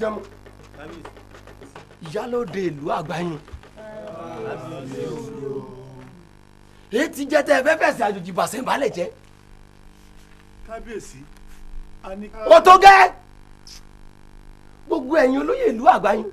jẹun ìyálòde ìlú àgbáyìn èyí ti jẹ tẹ fẹfẹ sí àjòjì bàṣẹ ìbálẹ jẹ. kábíyèsí a o tó gẹ́ gbogbo ẹ̀yin olóyè ìlú àgbáyìn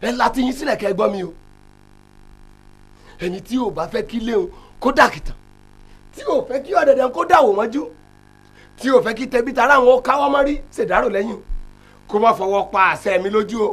ẹ láti yín sílẹ̀ kẹ́ gbọ́ mi o ẹni tí o. bá fẹ́ kí léun kó dàkìtàn tí ò fẹ́ kí ọ̀dẹ̀dẹ̀ kó dàwò mọ́jú tí ò fẹ́ kí tẹbí tará àwọn káwọ́ mọ́rí ṣèdárò lẹ́yìn o kó má fọwọ́ pa àṣẹ mi lójú o.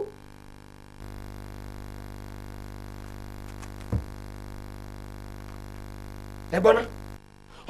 ẹ gbọ́ná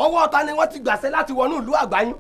ọwọ́ ọ̀tá ni wọ́n ti gbàṣẹ láti wọnú ìlú àgbáyún.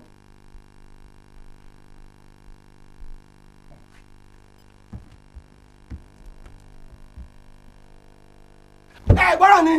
ẹ gbọ́dọ̀ ni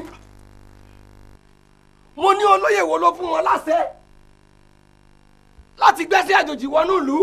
mo ní olóyè wo ló fún wọn láṣẹ láti gbẹ́sẹ̀ àjòjì wọnú ìlú.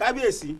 Kábíyèsí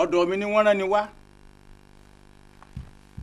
ọ̀dọ̀ mi ni wọ́n rán ni wá.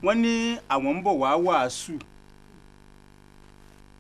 Wọ́n ní àwọn ń bọ̀ wá wàásù.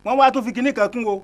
Wọ́n wá tó fi kinní kan kún o.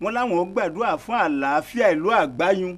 Wọ́n láwọn gbàdúrà fún àlàáfíà ìlú àgbáyún.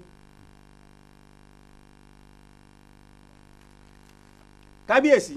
Kábíyèsí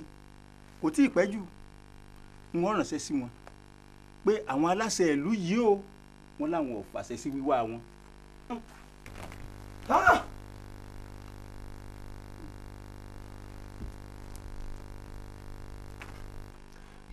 kò tí ì pẹ́ jù. Wọ́n ránṣẹ́ sí wọn pé àwọn aláṣẹ ìlú yìí o. Wọ́n láwọn ò fàṣẹ sí wíwá wọn.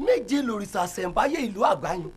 Méje lòrìṣà ṣẹ̀ǹbáyé ìlú àgbáyùn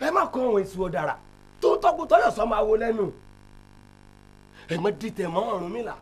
ẹ má kọ ohun èso ọ̀dàrà tó tọ́kù tọ́yọ̀ sọ máa wo lẹ́nu. Ẹ mọ dìtẹ̀ mọ́ Ọ̀rúnmìlà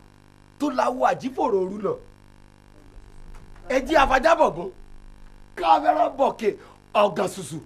tó láwọ àjífòrò òru lọ. Ẹ jí afájábọ̀gún káfẹ́rẹ́ bọ̀kẹ́ ọ̀gàn ṣùṣù.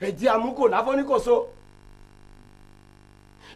Ẹ jí amúkò láfọ́níkòso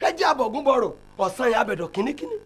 ẹ jí abọ̀gún bọ̀rọ̀. Ọ̀sán yẹn abẹ̀dọ̀ kínníkínní.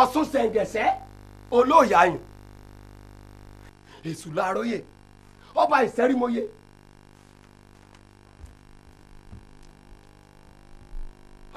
Ọ̀sùn sẹ̀ǹgẹ̀sẹ̀ olóòyàyùn èṣù làróyè. Ọba ìsẹ́rímọ́yé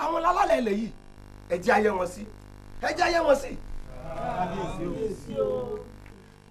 àwọn lálálẹ̀ ilẹ̀ yìí ẹ jẹ́ ayé wọn sí. Ẹ jẹ́ ayé wọn sí.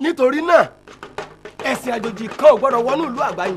nítorí náà ẹ̀sìn àjòjì kan ò gbọ́dọ̀ wọnú ìlú àgbáyé.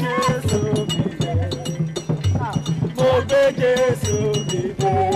Jésù mi dé mo gbé jésù mi dé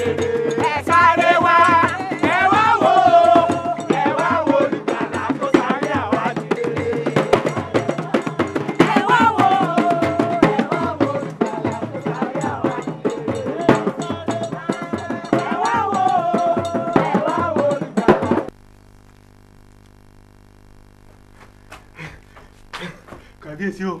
kábíyèsí o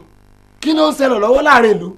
kí ló ń ṣẹlẹ̀ lọ́wọ́ láàárín ìlú.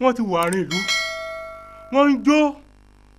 wọ́n ti wọ àárín ìlú wọ́n ń jó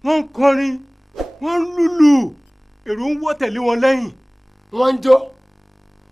wọ́n ń kọrin wọ́n ń lùlù èrò ń wọ́ tẹ̀lé wọn lẹ́yìn. wọ́n ń jó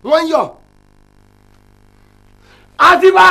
wọ́n ń yọ̀. àtibá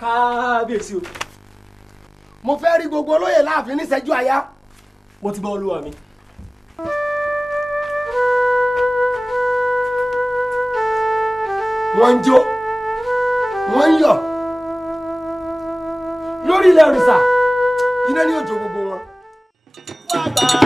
kábíyèsí o mo fẹ́ rí gbogbo olóyè láàfin níṣẹ́jú àyá. mo ti gbọ́ olúwa mi. Wọ́n ń jó. Wọ́n ń yọ̀. Lórí ilẹ̀ òrìṣà iná ní òjò gbogbo wọn. Wá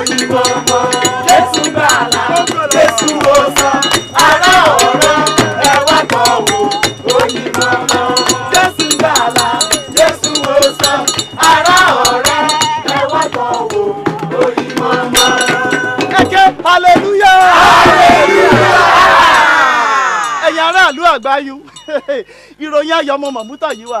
ìròyìn ayọ̀ ọmọ mọ̀mútọ̀ yìí wà.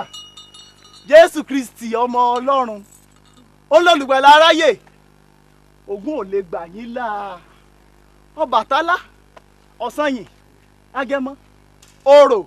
Jésù kristi ọmọ ọlọ́run. Olólùgbàlà aráyè. Ogun ò lè gbà yín là. Ọbàtálá ọ̀sanyìn agẹmọ orò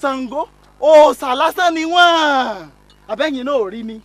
ṣàngó òòṣà lásán ni wọ́n. Abẹ́yìn náà ò rí ni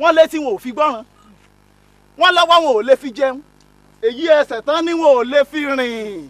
wọ́n létí wọn ò fi gbọ́ràn. Wọ́n lọ́wọ́ wọn ò lè fi jẹun. Èyí ẹsẹ̀ tán ni wọn ò lè fi rìn.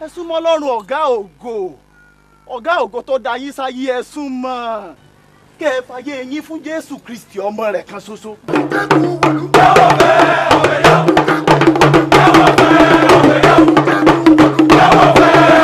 Ẹ súnmọ́ lọ́rùn ọ̀gá ògo ọ̀gá ògo tó da yín sáyé ẹ súnmọ́ kẹ́ ẹ fàyè yín fún jésù kristi ọmọ rẹ̀ kan ṣoṣo. ọmọ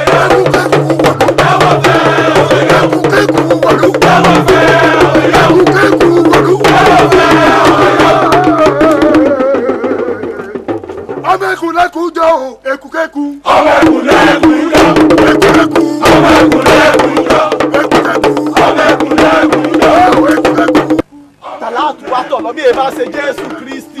wa tọ̀ lọ bí ẹ bá ṣe jésù kristi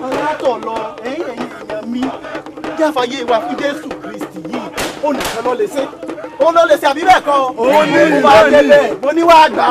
tàlàtọ̀ lọ ẹ̀yìn ẹ̀yìn èèyàn mi jáfàyè wa fún jésù kristi yìí. Ó nìkan ló lè ṣe. Ó ló lè ṣe àbí bẹ́ẹ̀ kọ́? Ó ní wá délẹ̀ mo ní wá gbà á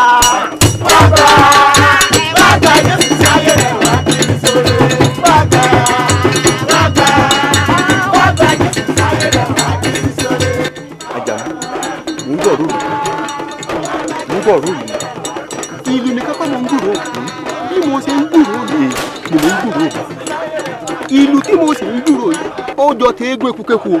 ekukeku o.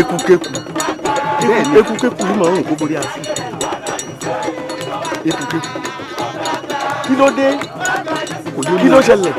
ekukeku ekukeku yìí máa ń kó borí àti. Ekukeku kí ló dé? Kí ló ṣẹlẹ̀?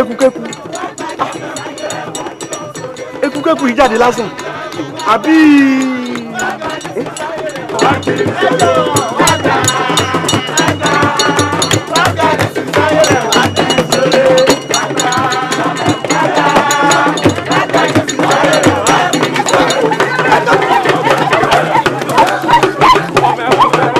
Ekukeku ah, ekukeku yìí jáde lásán. Àbí. ìwọ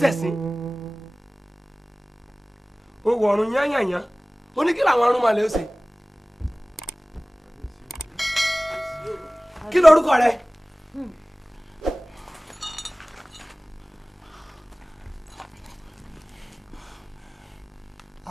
sẹ̀sìn ó wọ ọ̀run yányànyán ó ní kí làwọn arúnmalẹ̀ ó ṣe? Kí lorúkọ rẹ?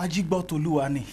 Ajígbọ́tolúwa ni.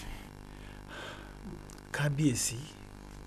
Kábíyèsí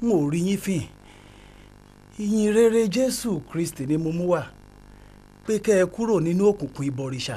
n ò rí yín fìn ìyìn rere jésù kristi ni mo mú wá pé kẹ́ ẹ kúrò nínú òkùnkùn ìbọ̀rìṣà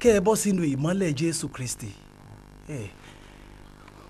kẹ́ ẹ bọ́ sínú ìmọ́lẹ̀ jésù kristi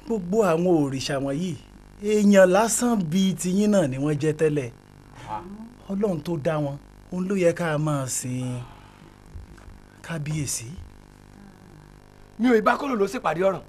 gbogbo àwọn òrìṣà wọ̀nyí èèyàn lásán bíi tiyín náà ni wọ́n jẹ́ tẹ́lẹ̀ ọlọ́run tó dá wọn òun ló yẹ ká máa sìn kábíyèsí. mi ò ibà kọ́ ló ló ṣèpàdé ọ̀ràn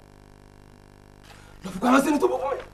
lọ fi pamọ́ sínú tó bọ́ fún mi.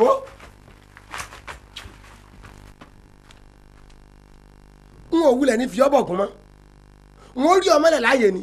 wo òwúlẹ̀ ní fiọ́bọ̀gùn mọ́. Wọ́n rí ọmọlẹ̀ láàyè ni.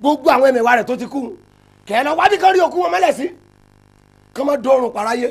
Gbogbo àwọn ẹ̀mẹ̀wá rẹ̀ tó ti kú kẹ́ ẹ lọ wábí kan rí òkú wọn mọ́lẹ̀ sí. Kọ́ mọ́ dọ́rùn paráyé.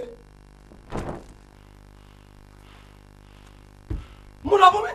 Mú lọ fún mi.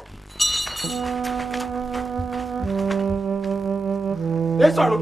ẹ sọ̀rọ̀.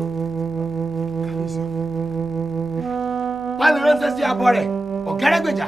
Báyìí ránṣẹ́ sí abọ́ rẹ̀? Ọ̀gẹ́rẹ́gbèjà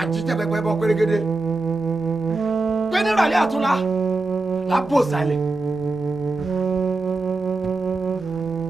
àjíjẹ́pẹpẹ bọ́ pérégedé pé nírọ̀lẹ́ àtúnlá. Lábò sálẹ̀.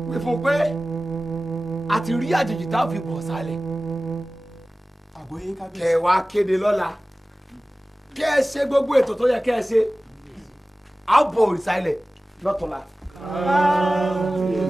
Wí fún pé a ti rí àjèjì tá a fi bọ̀ sálẹ̀. Kẹ́ wá kéde lọ́la. Kẹ́ ẹ ṣe gbogbo ètò tó yẹ kẹ́ ẹ ṣe. A bọ̀ òrìṣà ilẹ̀ lọ́tọ̀la. jésù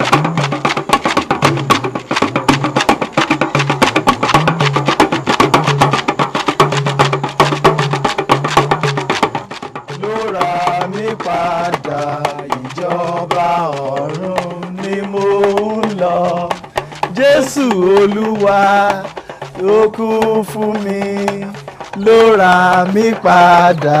padà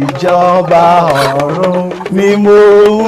ìjọba ọ̀run ni mo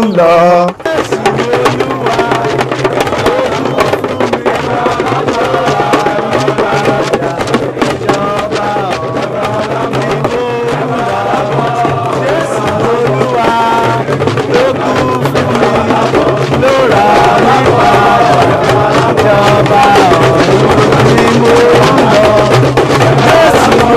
ń lọ.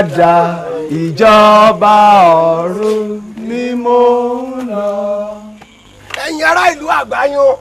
Padà ìjọba ọ̀run ni mo ń lọ. ẹ̀yin ará ìlú àgbáyún.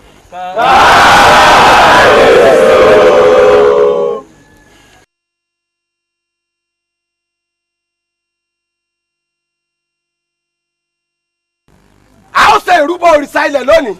a ó ṣe ìrúbọ òrìṣà ilẹ̀ lónìí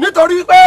nítorí wípé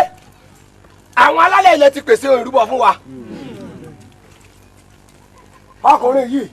àwọn alálẹ̀ ilẹ̀ ti pèsè ìrúbọ fún wa ọkùnrin yìí.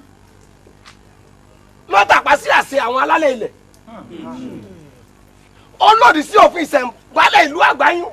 Ló tàpá sí àṣẹ àwọn alálẹ̀ ilẹ̀. Ó lòdì sí òfin ìṣẹ̀ǹgbálẹ̀ ìlú àgbáyún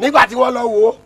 nígbà tí wọ́n lọ wò ó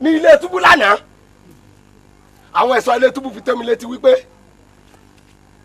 ní ilé túbú lánàá àwọn ẹ̀ṣọ́ ilé túbú fi tó mi létí wípé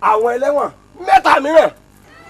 àwọn ẹlẹ́wọ̀n mẹ́ta mìíràn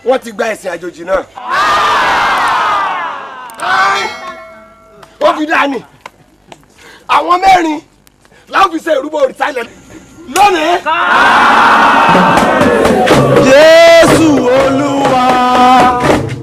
wọ́n ti gba ẹ̀sìn àjòjì náà. Ó fi dání àwọn mẹ́rin láwọn fi ṣe ìrúbọ òrìṣà ilẹ̀ lónìí. Jésù Olúwa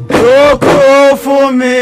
tó kú fún mi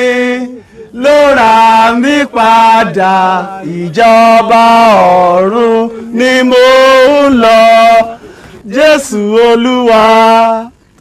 ló ra mí padà. Ìjọba ọ̀run ni mo ń lọ. Jésù olúwa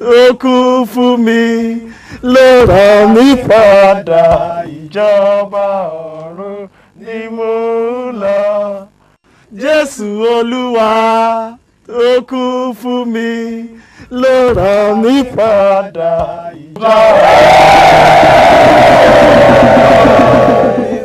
ó kú fún mi ló ràn mí padà. Ìjọba ọ̀run ni mo ń lọ. Jésù olúwa ó kú fún mi ló ràn mí padà. Ìjọba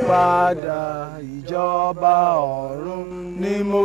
padà. Ìjọba ọ̀run ni mo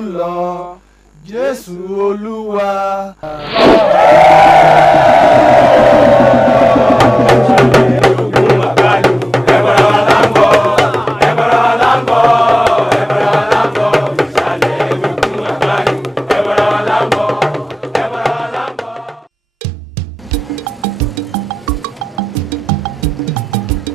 ń lọ. Jésù olúwa.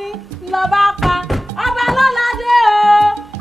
Arọ́bàfin lọ́ba pa. Ọba lọ́ládé o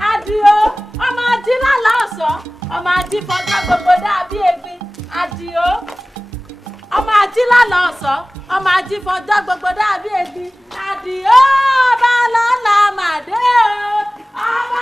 adio ọmọ ají lálá ọ̀sán ọmọ ají fọjá gbogbo dàbí egbin. Adio ọmọ ají lálá ọ̀sán ọmọ ají fọjá gbogbo dàbí egbin. Adio ọba lọ́la màdé o ọba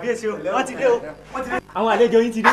kàbíyèsí o. Wọ́n ti dé o. Wọ́n ti dé. àwọn àlejò yín ti dé.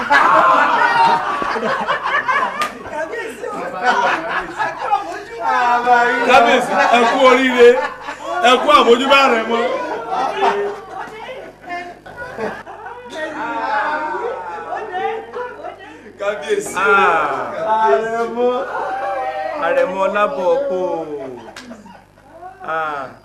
kábíyèsí ẹ kú oríire. Ẹ kú àmójúbà rẹ mọ. kábíyèsí àrẹ̀mọ. Àrẹ̀mọ lábọ̀ kó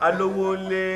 alówó lé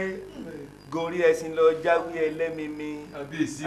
gorí ẹṣin lọ jáwé ẹlẹ́mìmí kábíyèsí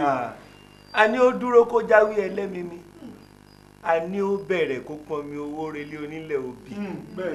a ní ó dúró kó jáwé ẹlẹ́mìmí a ní ó bẹ̀rẹ̀ kó pọnmi owó relé onílẹ̀ òbí.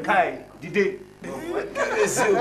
Káì dìde. kábíyèsí o.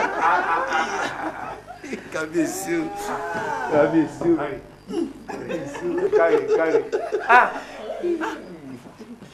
Kábíyèsí o. Kábíyèsí o. Kábíyèsí o. Káì káì.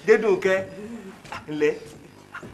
Dédùn kẹ. Ńlẹ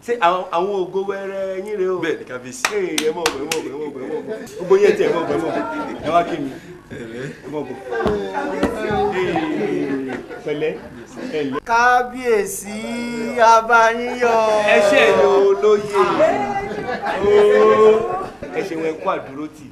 ṣé àwọn ògo wẹrẹ yín rè o. bẹ́ẹ̀ ni kábíyèsí. ẹ mọ̀ bọ̀ ẹ mọ̀ bọ̀ ẹ mọ̀ bọ̀ ẹ mọ̀ bọ̀ gbogbo yẹn tẹ ẹ mọ̀ bọ̀ ẹ mọ̀ bọ̀ ẹ wá kí mi ẹ mọ̀ bọ̀. Pẹ̀lẹ́ ẹ lẹ. kábíyèsí abayíyọ. ẹ ṣe ẹ ló lóye ooo ẹ ṣe wọn kó àdúró tì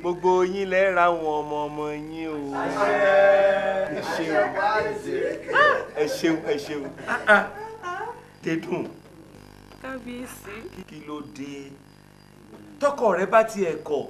gbogbo yín lẹ ra àwọn ọmọ ọmọ yín o ẹ ṣeun ẹ ṣeun ẹ ṣeun dédùn kábíyèsí. kí ló dé tọkọ rẹ bá tiẹ̀ kọ̀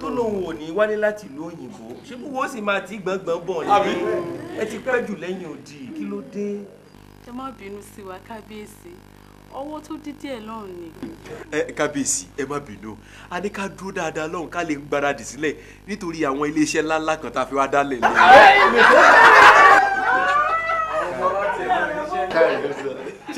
tó lóun ò ní wálé láti ìlú òyìnbó ṣé wọ́n sì máa ti gbọ̀ngbọ̀n bọ̀ ní ẹ ti pẹ́ jù lẹ́yìn òdì kí ló dé. ẹ má bínú sí wa kábíyèsí ọwọ́ tó dídí ẹ̀ lọ́rùn ni. ẹ kábíyèsí ẹ má bínú a ní ká dúró dáadáa lọ́hùn ká lè gbáradì sílẹ̀ nítorí àwọn iléeṣẹ́ ńláńlá kan tá a fi wá dálẹ̀ lé.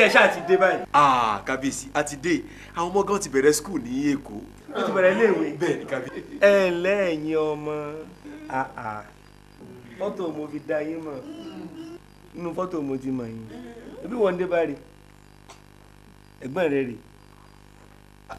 Ṣe ṣáà ti dé báyìí. ah kábíyèsí a ti dé. Àwọn ọmọ gan ti bẹ̀rẹ̀ skul ní èkó. ó ti bẹ̀rẹ̀ iléèwé. bẹ́ẹ̀ ni kábíyèsí. ẹ ǹlẹ́ ẹ̀yin ọmọ. Fọ́tò mo fi dá yín mọ̀. Nínú fọ́tò mo ti mọ̀ yín. Ẹbí wọn dé báyìí ẹ̀gbọ́n rẹ rè.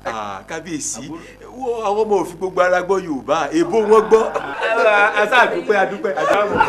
Ah kábíyèsí. Àwọn ọmọ òfin gbogbo ara gbọ́ yorùbá. Èbó wọn gbọ́. asa àdúpẹ́ àdúpẹ́ àdáhùn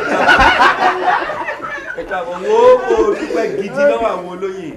ẹ káàbọ̀ wo kò dúpẹ́ gidi lọ́wọ́ àwọn olóyè.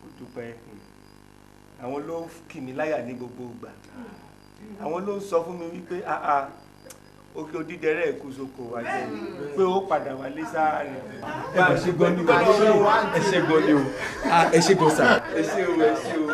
Kò dúpẹ́. Àwọn ló kì mí láyà ní gbogbo ìgbà. Àwọn ló ń sọ fún mi wípé òkè òdìdẹrẹ ẹkú soko wa jẹ. Pé ó padà wálé sáà rẹ. ẹ ṣe gan ni o. Ẹ ṣe gan ni o. Ẹ ṣe gan sa. ẹ ṣe o ẹ ṣe o.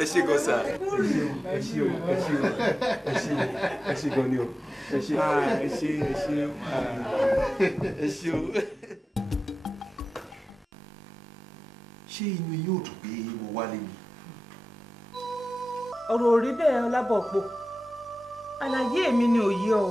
Ẹ ṣe gan sa. ẹ ṣe o ẹ ṣe o ẹ ṣe o ẹ ṣe gan ni o ẹ ṣe ẹ ṣe ẹ ṣe ẹ ṣe o. ṣé inú yín ò dùn pé mo wálé ni. ọ̀rọ̀ ò rí bẹ́ẹ̀ ọlábọ̀pọ̀. Àlàyé mi ni òye ọ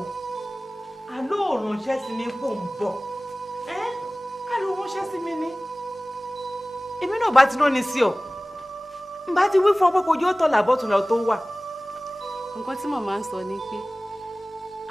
àlọ́ òrùnṣẹ́ sí mi kò ń bọ̀. Ẹ́ àlọ́ òrùnṣẹ́ sí mi ni. Èmi náà bá ti rán ni sí ọ. N bá ti wí fún ọ pé kojú ó tọ́ làbọ̀tún lọ tó wà. nǹkan tí màmá ń sọ ni pé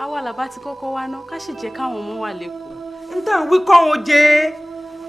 àwa làbá ti kọ́kọ́ wá ná ká sì jẹ́ káwọn ọmọ wà lẹ́kọ̀ọ́. n tà ń wí kọ́ wọn jẹ́.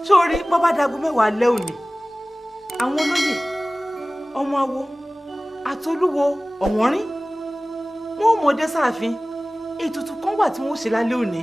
Sórí bọ́bá dago mẹ́wàá lẹ́ òní àwọn olóyè ọmọ awo àtolúwo ọ̀wọ́nrín wọn ò mọdé sáàfin. Ètùtù kan wà tí wọn ó ṣe lálẹ́ òní.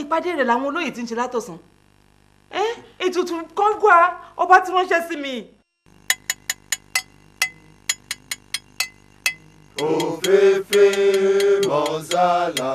Ìpàdé rẹ̀ làwọn olóyè ti ń ṣe látọ̀sán. Ètùtù kan wà. Ọba tí wọ́n ṣe sí mi. Òféfé mọ́sálà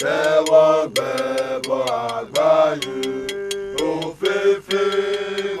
tẹ́wọ́ gbẹ̀bọ̀ àgbáyé. Òféfé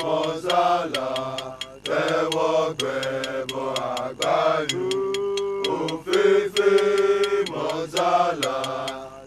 mọ́sálà tẹ́wọ́ gbẹ̀bọ̀ àgbáyé. Òféfé mọ́sálà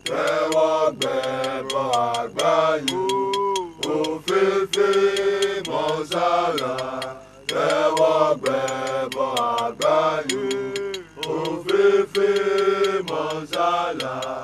tẹ́wọ́ gbẹ̀bọ̀ àgbáyé. Òféfé mọ́sálà Love.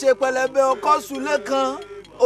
Ṣe pẹlẹbẹ ọkọ sulé kan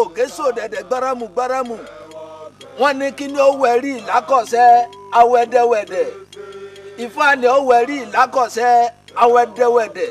òkè sòdẹdẹ gbáramù gbáramù wọn ní kí ó wẹrí ìlákọsẹ awẹdẹwẹdẹ. Ni ó wẹrí ìlákọsẹ awẹdẹwẹdẹ.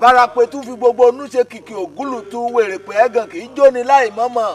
Barapetu fi gbogbo onú kìkì ògúlùtù wèrèpẹ ẹgàn kì jóni láì mọ̀mọ̀.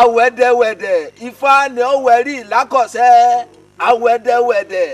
Awẹdẹwẹdẹ ni ó wẹrí ìlákọsẹ awẹdẹwẹdẹ.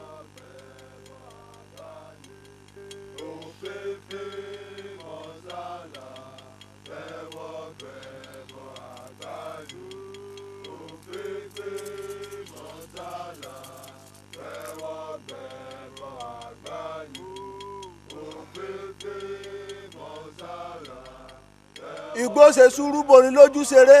Igbó ṣe sùúrù borin lójú ṣeré.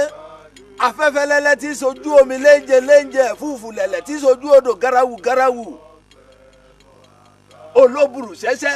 Afẹ́fẹ́ lẹ́lẹ́ tí sojú omi léńjẹ léńjẹ fúfú lẹ̀lẹ̀ tí sojú odò garawu garawu. Olóbùrù ṣẹṣẹ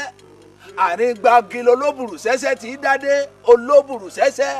àárín gbági olóbùrù ṣẹṣẹ tí í dádé olóbùrù ṣẹṣẹ.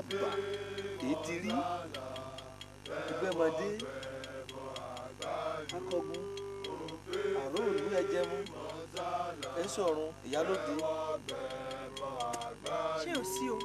Àbá, èyí ti rí ẹgbẹ́mọdé akọgun àrò òlú ẹjẹmú ẹsọrun ìyálóde ṣé ò sí o.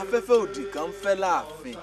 afẹ́fẹ́ òdì kan ń fẹ́ láàfin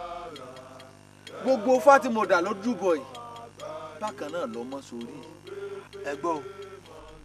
gbogbo fátìmọ̀dà ló dúbọ yìí bákan náà ló mọ́ sórí. ẹ gbọ́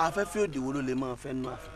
afẹ́fẹ́ òdì wo ló lè máa fẹ́ nù àfẹ́.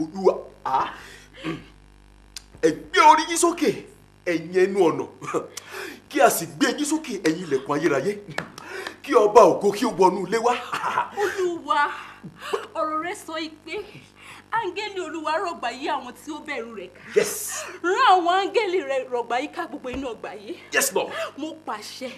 olúwa ah, ẹ gbé orí yín sókè ẹ̀yin ẹnu ọ̀nà kí a sì gbé yín sókè ẹ̀yin ilẹ̀kùn ayérayé kí ọba ògo kí ó wọnú ilé wa. olúwa ọ̀rọ̀ rẹ sọ pé áńgẹ́lì olúwa rọ̀gbà yí àwọn tí ó bẹ̀rù rẹ̀ ká yes rán àwọn áńgẹ́lì rẹ̀ rọ̀gbà yí ká gbogbo inú ọgbà yìí yes lord. mo pàṣẹ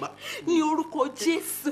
ní orúkọ jésù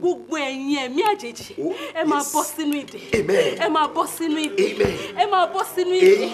gbogbo ẹ̀yin ẹ̀mí àjèjì ẹ máa bọ́ sínú ìdè Amen. ẹ máa bọ́ sínú ìdè Amen. ẹ máa bọ́ sínú ìdè.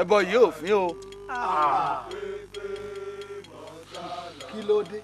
ẹbọ yìí ò fín o. kí ló dé?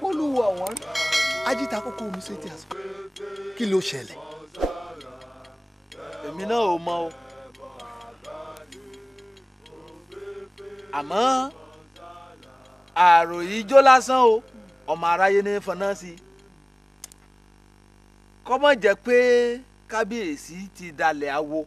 Olúwa wọn. Ajíta kókó omi ṣe ti àsọ kí ló ṣẹlẹ̀. èmi náà ò mọ o. Àmọ́ àròyìn ijó lásán o. Ọmọ aráyé ní fọnà sí i. Kọ́mọ̀ jẹ́ pé kábíyèsí ti dalẹ̀ awo.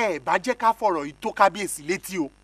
ẹ bá jẹ́ ká fọ̀rọ̀ yìí tó kábíyèsí létí o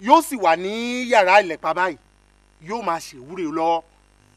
yóò sì wà ní yàrá ìlẹ̀pà báyìí yóò máa ṣèwúre lọ́wọ́.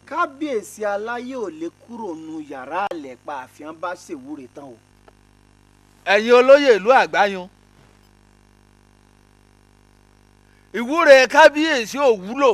kábíyèsí aláyé ò lè kúrò nu yàrá àlẹ́pà àfihàn bá ṣèwúre tán o. ẹ̀yin olóyè ìlú àgbáyun ìwúre kábíyèsí ò wúlò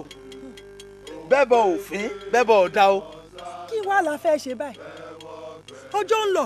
bẹ́bọ òfin bẹ́bọ ọ̀dà o. kí wàá la fẹ́ ṣe báyìí ọjọ́ ń lọ.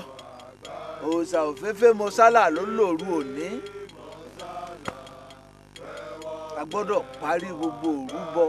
òòṣà òféfé mọ́sálà ló lòru òní a gbọ́dọ̀ parí gbogbo òrúbọ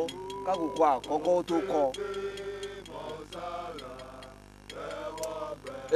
kákòókò àkọ́kọ́ tó kọ.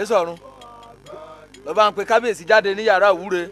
èsọ̀run ló bá ń pe kábíyèsí jáde ní yàrá ìwúre.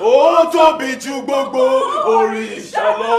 Ó tóbi ju gbogbo òrìṣà lọ.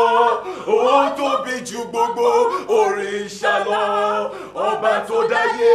Ó tóbi ju gbogbo òrìṣà lọ. Ọba tó dáyé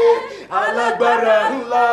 alágbára ńlá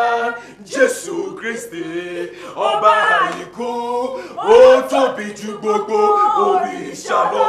jésù kristi ọba àìkú ó tóbi ju gbogbo òrìṣà lọ.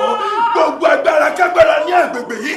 Gbogbo agbára kágbára ní agbègbè yìí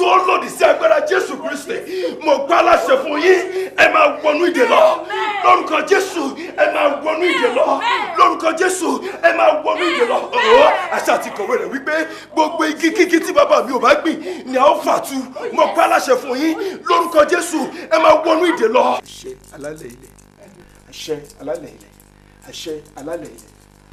tó lòdì sí agbára jésù kristi. Mo pa aláṣẹ fún yín ẹ máa wọnú ìdè lọ. Lórúkọ jésù ẹ máa wọnú ìdè lọ. Lórúkọ jésù ẹ máa wọnú ìdè lọ. Ọ̀ọ́ àṣà àti kọ̀wé rẹ̀ wípé gbogbo igi kíkí tí bàbá mi ò bá gbìn ni a ó fà tu. Mo pa aláṣẹ fún yín. Lórúkọ jésù ẹ máa wọnú ìdè lọ. àṣẹ alálẹ̀ ilẹ̀. Àṣẹ alálẹ̀ ilẹ̀. Àṣẹ alálẹ̀ ilẹ̀.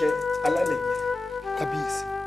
Àṣẹ alálẹ̀ ilẹ̀. kábíyèsí. kábíyèsí.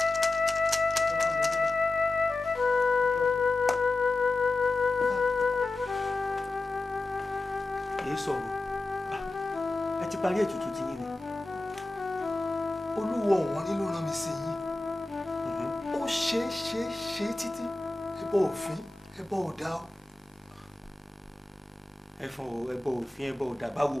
Ẹfọn o ẹbọ òfin ẹbọ ọdà báwo.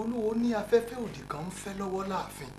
olúwo ní afẹ́fẹ́ òdì kan ń fẹ́ lọ́wọ́ láàfin.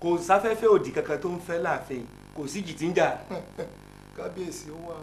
kò sáfẹ́fẹ́ òdì kankan tó ń fẹ́ láàfin kò sí jìtìjà. kábíyèsí ó wà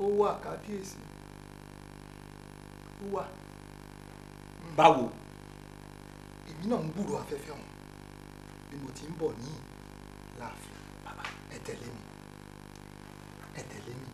ó wà kábíyèsí ó wà. báwo. èmi náà ń gbúrò afẹ́fẹ́ ọ̀hún bí mo ti ń bọ̀ ní láàfin ẹ tẹ̀lé mi ẹ tẹ̀lé mi.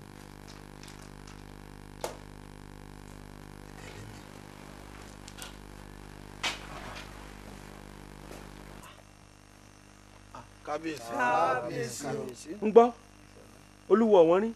Kábíyèsí kábíyèsí. ń gbọ́ olúwo ọ̀wọ́n rí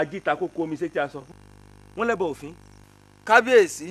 ajíta kókó omi sétí aṣọ wọ́n lẹ́bọ̀ òfin. kábíyèsí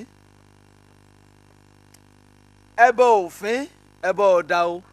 ẹbọ òfin ẹbọ ọ̀dà o.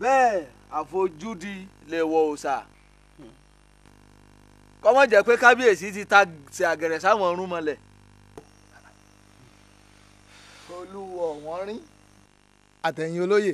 bẹ́ẹ̀ àfojúdi lè wọ òòṣà kọ́mọ jẹ́ pé kábíyèsí ti ta ṣe àgẹ̀rẹ̀ sáwọn ọ̀run mọ́lẹ̀. Olúwo ọ̀wọ́n rí àtẹ̀yìn olóyè.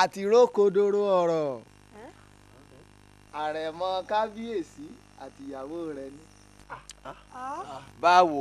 Àti rókòdoro ọ̀rọ̀. Àrẹ̀mọ kábíyèsí àtìyàwó rẹ̀ ni. báwo.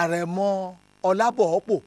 àrẹ̀mọ ọlábọ̀ọ́pọ̀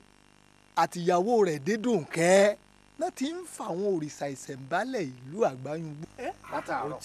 àtìyàwó rẹ̀ dédùnkẹ́. Náà ti ń fa àwọn òrìṣà ìṣẹ̀ǹbálẹ̀ ìlú àgbáyùngbò látàárọ̀.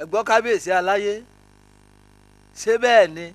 Ẹ gbọ́ kábíyèsí aláyé ṣé bẹ́ẹ̀ ni.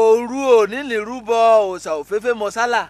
òru òní lè rúbọ òòṣà òféfé mọ́sálà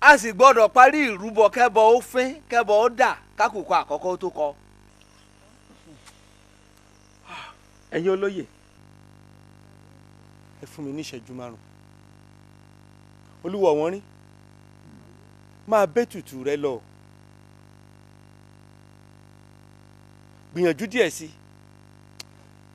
a sì gbọ́dọ̀ parí ìrúbọ kẹ́bọ ó fín kẹ́bọ ó dà kákòókò àkọ́kọ́ tó kọ. ẹ̀yin olóyè ẹ fún mi ní ìṣẹ́jú márùn olúwo ọ̀wọ́n rí máa bẹ́ tutù rẹ lọ. Gbìyànjú díẹ̀ sí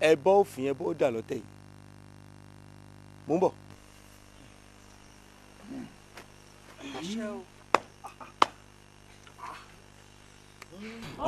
ẹ bọ́ òfin ẹ bọ́ dà lọ́tẹ̀ yìí. Mò ń bọ̀.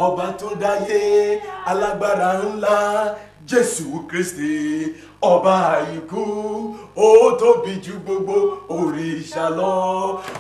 ọba tó dáyé alágbára ńlá jésù kristi ọba àìkú tóbi ju gbogbo òrìṣà lọ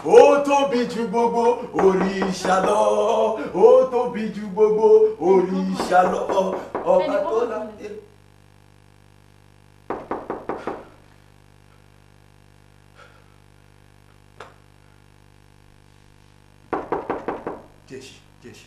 ó tóbi ju gbogbo òrìṣà lọ ó tóbi ju gbogbo òrìṣà lọ ọba tó dáyé. Jésù, Jésù.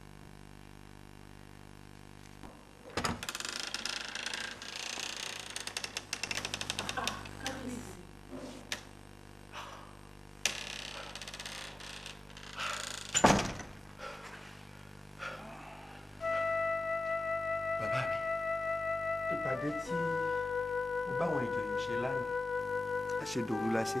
Ṣe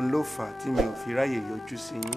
n ló fà á tí mi ò fi ráyè yọjú sí yín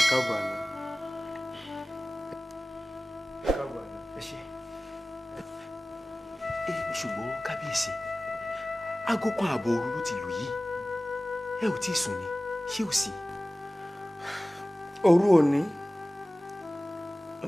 ẹ káàbọ̀ àná. ẹ káàbọ̀ àná. ẹ ṣe ẹ ṣùgbọ́n kábíyèsí aago kan ààbọ̀ òru ló ti lù yìí ẹ ò tí ì sùn ni ṣé ò sí. òru òní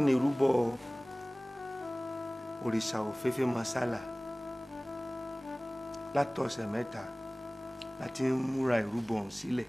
ní ìrúbọ òrìṣà òféfé masala látọ̀sẹ̀ mẹ́ta láti ń múra ìrúbọ ọ̀hún sílẹ̀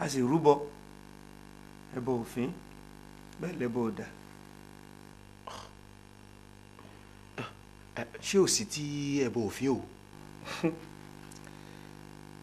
a sì rúbọ ẹbọ òfin bẹ́ẹ̀ lẹ́bọ ọ̀dà ṣé ò sí tí ẹbọ òfin o.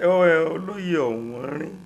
ẹ olóyè ọ̀wọ́n rìn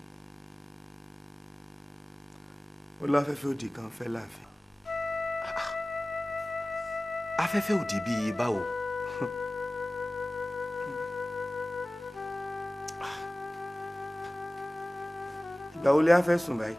ó láfẹ́fẹ́ òdì kan fẹ́ láàfin. afẹ́fẹ́ òdì bíi báwo. Ìgbà wo lè á fẹ́ sùn báyìí?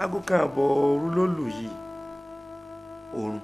Aago kan àbọ̀ òru ló lù yìí. oorun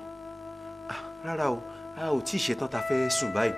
rárá o. A ò tí ì ṣetán ta fẹ́ sùn báyìí.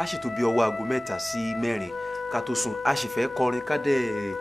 A sì tó bí ọwọ́ aago mẹ́ta sí mẹ́rin ká tó sùn. A sì fẹ́ kọrin ká dẹ̀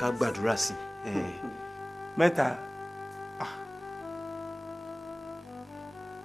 ká gbàdúrà sí i. mẹ́ta. Ah.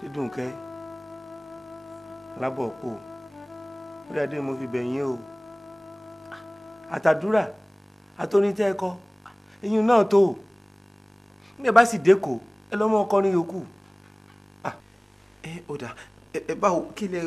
dídùn kẹ́. Lábọ̀ pò. Ó dáadé mo fi bẹ̀yìn o. Àtàdúrà. Àtọ́nitẹ́ ẹ̀kọ́ eyín náà tó bí ẹ bá sì dẹ́kọ̀ ẹ lọ́mọ ọkọrin yòókù. ẹ ó dà ẹ báwo kí lẹ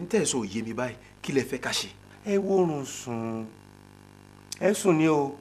ń tẹ̀ sọ òye mi báyìí kí lẹ fẹ́ ká ṣe. ẹ wórun sùn ẹ sùn ni o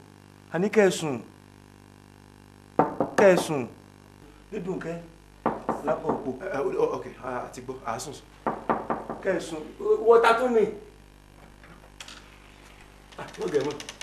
àní kẹ́ ẹ sùn kẹ́ ẹ sùn dídùn kẹ́ lábọ̀ pò. ok àti gbọ́ àásùn sùn. kẹ́ ẹ sùn wọ́ta tún ni. wọ́n gẹ̀ mọ́.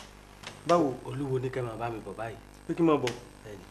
Báwo. olúwo ní kẹ́ máa bá mi bọ̀ báyìí. pé kí n máa bọ̀. Bẹ́ẹ̀ni.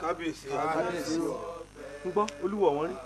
Kábíyèsí kábíyèsí. Ń gbọ́ olúwo wọn rí.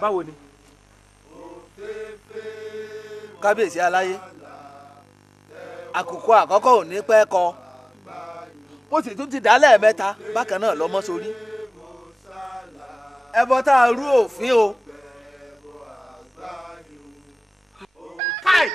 Báwo ni. kábíyèsí aláyé. Àkókò àkọ́kọ́ ò ní pẹ́ kọ. Mo sì tún ti dá lẹ́ẹ̀mẹ́ta bákan náà lọ́mọ sórí. Ẹbọ tá a rú òfin o. káì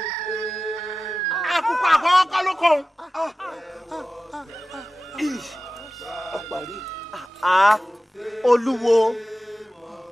àkọ́kọ́ kọ́ ló kọ́ ọ̀parí. a olúwo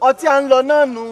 ọtí à ń lọ náà nu.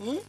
Hmm?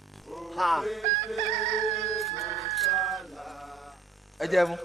Ẹ jẹ́ mu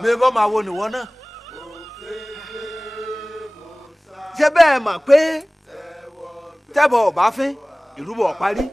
mi bọ́ máa wo nìwọ náà ṣé bẹ́ẹ̀ mọ̀ pé tẹ́bọ̀ ọ̀bá fín ìrúbọ parí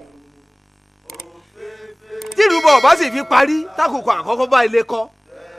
tí ìrúbọ ọ̀bá sì fi parí tákòkò àkọ́kọ́ bá ilé kọ́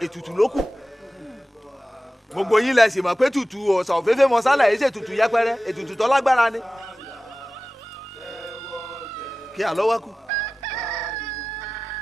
ètùtù ló kù. Gbogbo yín lẹ sì mọ̀ pé tutù ọ̀sán òféfé mọ́sálà yìí ṣètùtù yẹpẹrẹ ètùtù tó lágbára ni. Kí àlọ́ wá kù.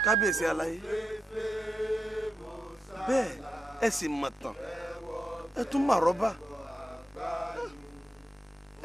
Kábíyèsí aláyé. Bẹ́ẹ̀ ẹ sì mọ̀ tán. Ẹ tún mà rọ́bà.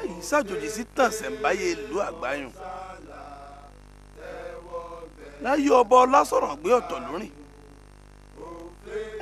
Ẹ̀yin ṣàjòjì sí tàn ṣẹ̀ǹbáyé ìlú àgbáyùn láyé ọba ọlásọ̀rọ̀ gbé ọ̀tọ̀ lórìn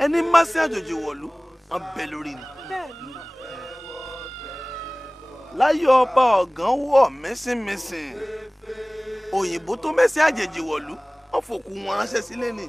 ẹni má sí àjòjì wọ̀lú wọn bẹ lórí ni. Láyé ọba ọ̀gán wọ̀ mẹ́sìnmẹ́sìn òyìnbó tó mẹ́sìn àjèjì wọ̀lú wọn fòkú wọn ránṣẹ́ sílé ni.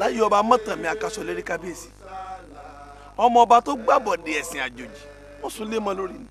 Láyé ọba mọ́tàmí akaṣọ lérí kábíyèsí. Ọmọ ọba tó gbàbọ̀dé ẹ̀sìn àjòjì wọ́n sún lé mọ́ lórí ni.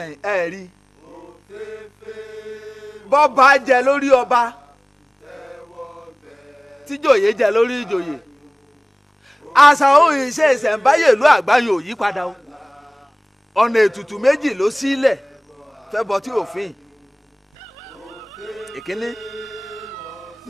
ẹ ẹ rí bọ́ba jẹ lórí ọba tíjòyè jẹ lórí ìjòyè. Àṣà òyìn ṣe ìṣẹ̀ǹbáyé ìlú àgbáyé ò yí padà o. Ọ̀nà ètùtù méjì ló sílẹ̀ fẹ́ bọ́ tí òfin. Ìkíní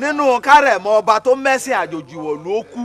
nínú kárẹ̀mọ́ ọba tó mẹ́sìn àjòjì wọ̀ ló kú.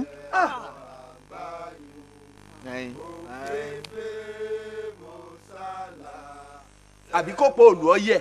Àbí kó po òlù ọyẹ.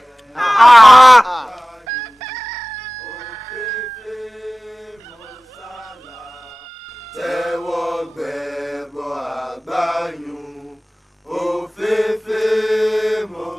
tẹ́wọ́ àgbáyùn òféfé mọ́sá.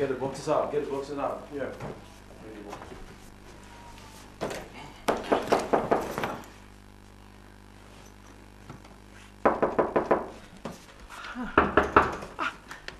Get the boxes out. Get the boxes out. Yeah.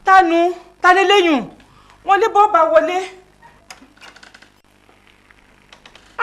tánu tani lẹ́yìn wọn lé bọ́ọ̀bà wọlé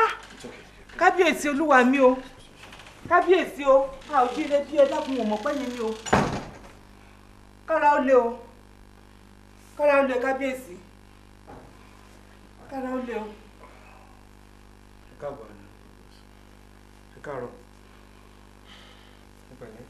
Ah, kábíyèsí olúwa mi o kábíyèsí o a ò jíire bí ẹ dákun ò mọ̀ pẹ́yìn mi o kára ó lé o kára ó lé kábíyèsí kára ó lé o. ẹ káàbọ̀ àná ẹ káàárọ̀ ẹ pẹ̀lẹ́.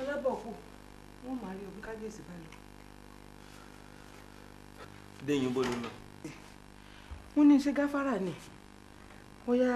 ọlọ́bọ̀kù wọ́n máa rí omi kábíyèsí bá lọ. déyìn bó ló lọ. wọ́n ní ṣe gáfárà ni bóyá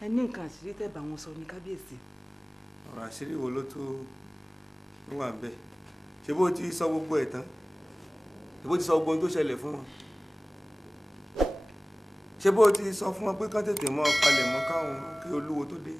ẹ ní nǹkan àṣírí tẹ́ bá wọn sọ ní kábíyèsí. Ọ̀rọ̀ àṣírí wo ló tó wà ń bẹ̀ bó ti sọ gbogbo ẹ̀ tán? Ṣé bó ti sọ gbogbo ohun tó ṣẹlẹ̀ fún wọn? Ṣé bó ti sọ fún wọn pé kán tètè mọ́ palẹ̀ mọ́ káwọn kí olúwo tó dé?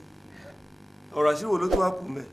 Ọ̀rọ̀ àṣírí wo ló tó wá kù mẹ́.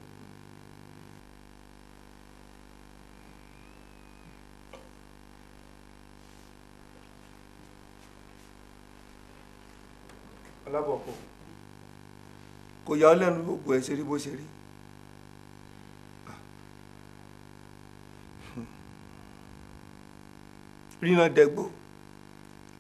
ọlábọ̀pọ̀ kò yà ọ́ lẹ́nu gbogbo ẹ̀ ṣe rí bó ṣe rí. ríran dẹgbó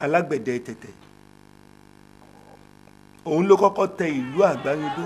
alágbẹ̀dẹ tẹ̀tẹ̀ òun ló kọ́kọ́ tẹ ìlú àgbáyédó.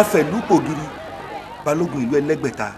Afẹ̀lúpògiri balógun ìlú ẹlẹ́gbẹ̀ta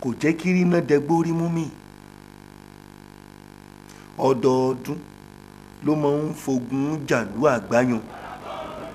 kò jẹ́ kí rí náà dẹgbórí mú mi ọdọọdún ló máa ń fogun jàlú àgbáyàn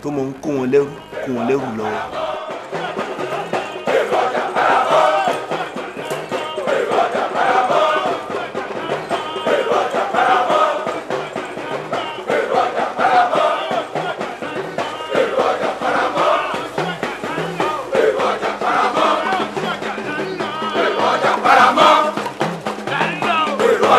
tó máa ń kó wọn lẹ́rú kó wọn lẹ́rú lọ.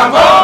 Èrò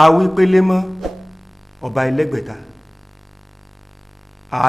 awípélémọ́ ọba ẹlẹ́gbẹ̀ta.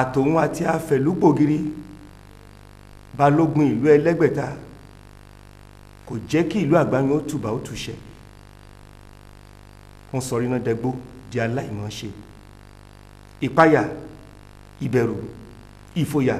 Àtòun àti afẹ̀lúpògiri balógun ìlú ẹlẹ́gbẹ̀ta kò jẹ́ kí ìlú àgbáyé ó tùbà ó tùṣẹ́. Wọ́n sọ rí náà dẹgbó di aláìmọ̀ọ́ṣe. Ìpayà ìbẹ̀rù ìfòyà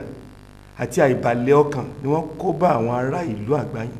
àti àìbalẹ̀ ọkàn ni wọ́n kó bá àwọn ará ìlú àgbáyé.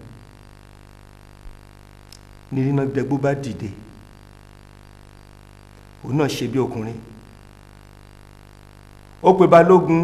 Ní náà dẹgbó bá dìde òun náà ṣe bí ọkùnrin ó pe balógun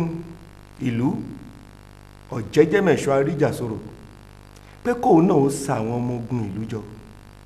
ìlú ọ̀jẹ́jẹ́mẹ̀ṣọ́ àríjàsòrò pé kóun náà ó sa àwọn ọmọ ogun ìlú jọ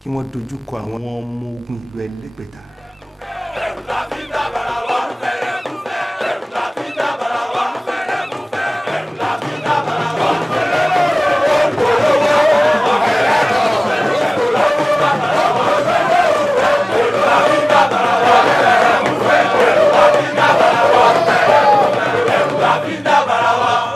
kí wọ́n dojú àwọn ọmọ ogun ìlú ẹlẹ́gbẹ̀ta.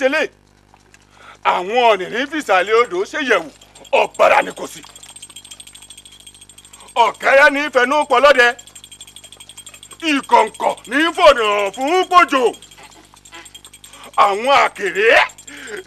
Gbọ́ ṣẹlẹ̀. Àwọn ọ̀nìrín fìsàlẹ̀ odò ṣèyẹ̀wò ọ̀bàrà ni kò sí. Ọ̀kẹ́rẹ́ ní fẹnú pọlọ́dẹ ìkọ̀ǹkọ̀ ní fọ̀nà fún pọ̀jò àwọn àkèré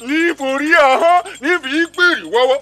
ní forí ahọ́n níbi gbìrì wọ́wọ́.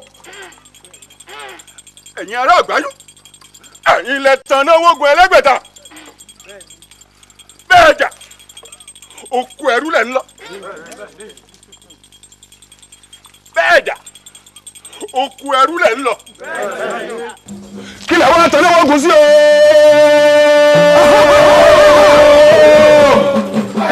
Ẹ̀yin ará àgbáyé ẹ̀yin lẹ tanná wógun ẹlẹ́gbẹ̀ta. Bẹ́ẹ̀ jà òkú ẹrú lẹ̀ lọ òkú ẹrú lẹ̀ ń lọ. kí làwọn àtọ̀lẹ́wọ̀n kù sí o.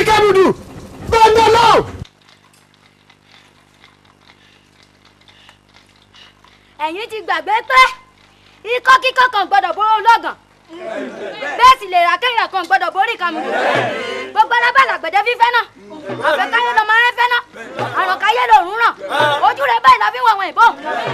ikabudu gbọdọlọ. ẹ̀yin ti gbàgbé pé ikọ́ kíkọ́ kan gbọ́dọ̀ bóró lọ́gàn bẹ́ẹ̀ sì lè ra kéèyàn kan gbọ́dọ̀ borí kàmú gbogbo alábàlà gbẹ̀dẹ́ fífẹ́ náà wọ̀wọ̀n ìbò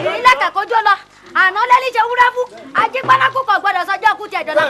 ìrìnlẹ̀kẹ̀ kójó lọ àná lẹ́ni ṣe wúrẹ́ fún ajípanákú kan gbọ́dọ̀ sọjọ́ kú tiẹ̀ dọ́là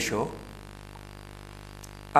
ọ̀jẹ́jẹ́mẹ̀ṣọ́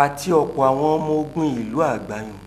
àti ọ̀pọ̀ àwọn ọmọ ogun ìlú àgbáyùn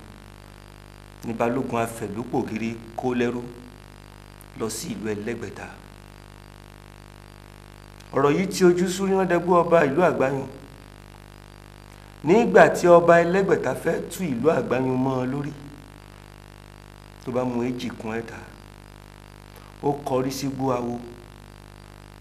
ní balógun afẹ̀lúpògiri kó lẹ́rú lọ sí ìlú ẹlẹ́gbẹ̀ta. Ọ̀rọ̀ yìí tí ojú súrínàdẹ́gbó ọba ìlú àgbáyùn nígbà tí ọba ẹlẹ́gbẹ̀ta fẹ́ tú ìlú àgbáyùn mọ́ ọ lórí tó bá mú èjì kún ẹ̀ta ó kọrí sí gbóawo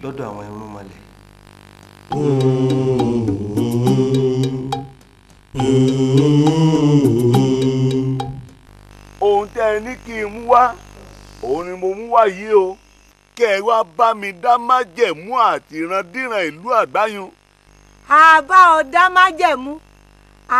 lọ́dọ̀ àwọn irúnmọlẹ̀ ohun tẹ́ ẹ ní kí n mú wá òun ni mo mú wá yìí o kẹ́ ẹ wá bá mi dá májẹ̀mú àti ìrandíran ìlú àgbáyùn. àbá ọ̀dá májẹ̀mú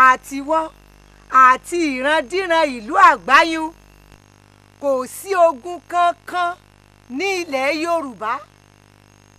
àtiwọ́ àti ìrandíran ìlú àgbáyún kò sí ogun kankan ní ilẹ̀ yorùbá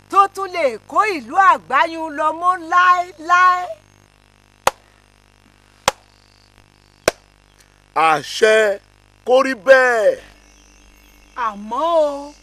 tó tún lè kó ìlú àgbáyún lọ mọ́ láéláé. àṣẹ kó rí bẹ́ẹ̀. àmọ́ o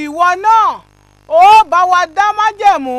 ìwọ náà ó bá wa dá májẹ̀mú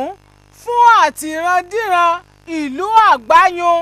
fún àtìrandíran ìlú àgbáyún.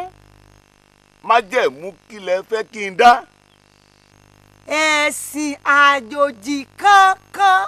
májẹ̀mú kí lẹ fẹ́ kí n dá. ẹ̀sìn àjòjì kankan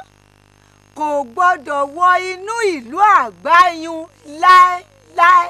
kò gbọ́dọ̀ wọ inú ìlú àgbáyún láéláé.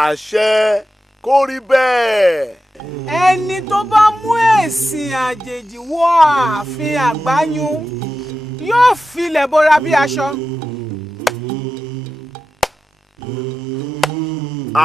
àṣẹ kó rí bẹ́ẹ̀. ẹni tó bá mú ẹ̀sìn àjèjì wọ ààfin àgbáyún yóò filẹ̀ bora bí aṣọ.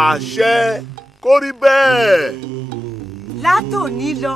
àṣẹ kó rí bẹ́ẹ̀. látòní lọ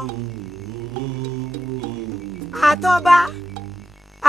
àtọba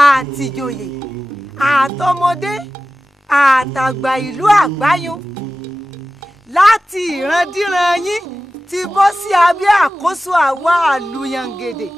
àtìjòyè àtọmọdé àtàgbà ìlú àgbáyún láti ìrandíran yín ti bọ́ sí abẹ́ àkóso àwa àlùyàngèdè.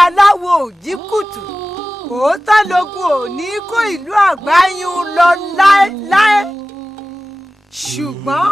Aláwo òjìkùtù òótọ́ lógun òní kó ìlú àgbáyún lọ láéláé ṣùgbọ́n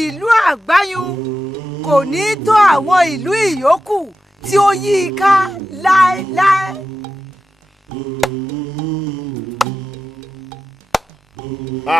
ìlú àgbáyún kò ní tó àwọn ìlú ìyókù tí ó yí i ká láéláé.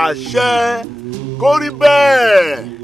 àṣẹ kó rí bẹ́ẹ̀.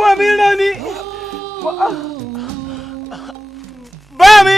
Ẹ̀wọ́ mi rán ni. Bá mi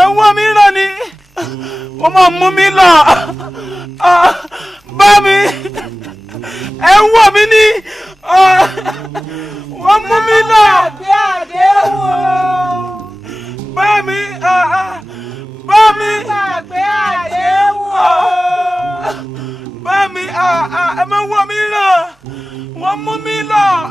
ẹ̀wọ́ mi rán ni. Wọ́n mú mi lọ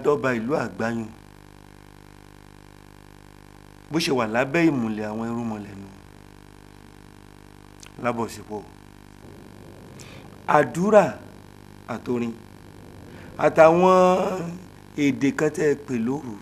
àtọbadọ́ba ìlú àgbáyùn bó ṣe wà lábẹ́ ìmùlẹ̀ àwọn irúnmọlẹ̀ nù. Lábọ̀sípò àdúrà àtòrin àtàwọn èdè kan tẹ́ ẹ pè lóru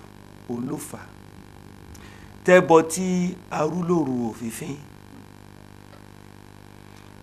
olófà tẹ́bọ tí arúlòrù òfìfín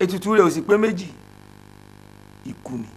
ètùtù rẹ̀ ò sì pé méjì ikú ni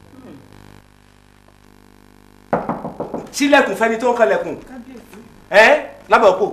sílẹ̀kùn fẹ́ni tó ń kalẹ̀kùn ẹ́ lábàápò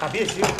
kàbíyèsí o.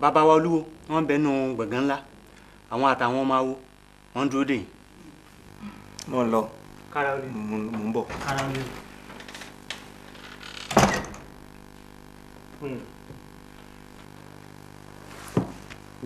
Bàbá wa olúwo wọn bẹ nù gbọ̀ngàn ńlá. Àwọn àtàwọn ọmọ awo wọn dúró dè yín. lọ. Mò ń bọ̀.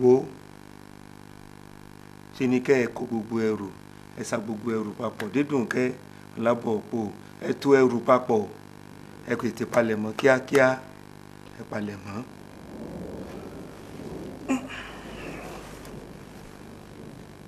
wo ṣe ni kẹ́ ẹ kó gbogbo ẹrù ẹ sa gbogbo ẹrù papọ̀ dídùn kẹ́ lábọ̀ òpó ẹ tó ẹrù papọ̀ ẹ kò tètè palẹ̀mọ́ kíákíá ẹ palẹ̀mọ́.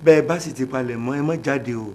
bẹ́ẹ̀ bá sì ti palẹ̀ mọ́ ẹ má jáde o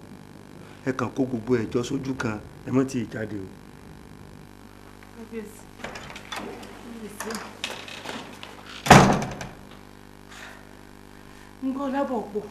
ẹ kàn kó gbogbo ẹ̀jọ́ sójú kan ẹ má ì jáde o. ń gbọ́ lábọ̀ pọ̀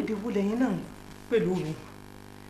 èdè wo lẹ́yìn náà pẹ̀lú mi?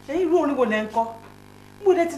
Ẹ̀yin irú orin wo lẹ́ ń kọ́? Mo lẹ ti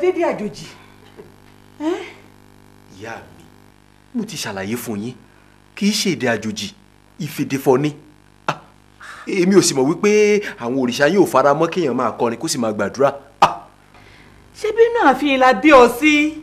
dé dé àjòjì. ìyá mi mo ti ṣàlàyé fún yín kì í ṣe èdè àjòjì ìfèdèfọ ni Ah, èmi ò sì mọ̀ wípé àwọn òrìṣà yóò fara mọ́ kéèyàn máa kọrin kó sì máa gbàdúrà. Ṣé bí inú ààfin la bí ọ sí?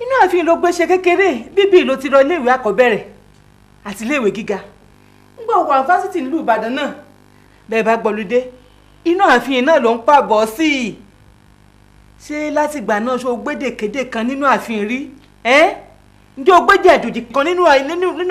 Inú ààfin ló gbé ṣe kékeré bíbí ló ti lọ iléèwé àkọ́bẹ̀rẹ̀ àti iléèwé gíga wà fásitì nílùú ìbàdàn náà. Bẹ́ẹ̀ bá gbọ́lódé inú ààfin náà ló ń pàbọ̀ sí i. Ṣé látìgbà náà ṣó gbédèkéde kan nínú ààfin rí? Ẹ́ ǹjẹ́ o gbédè àjòjì kan nínú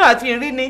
ààfin rí ni?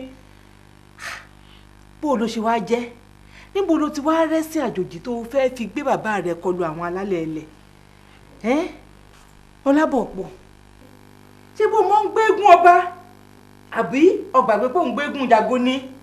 Bó ló ṣe wá jẹ́? Níbo ló ti wá rẹ́sìn àjòjì tó fẹ́ fi gbé bàbá rẹ̀ kọlu àwọn alálẹ̀ ẹlẹ̀ ẹ́ ọlábọ̀pọ̀ ṣé bó mọ́ ń gbégún ọba? Àbí ọgbà pé kó ń gbégún jago ni? ẹ́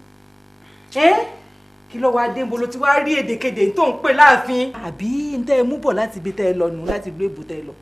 kí ló wáá dé? Níbo ló ti wá rí èdèkedè tó ń pè láàfin. Àbí ń tẹ́ ẹ mú bọ̀ láti ibi tẹ́ ẹ lọ nù láti ìlú èbó tẹ́ ẹ lọ.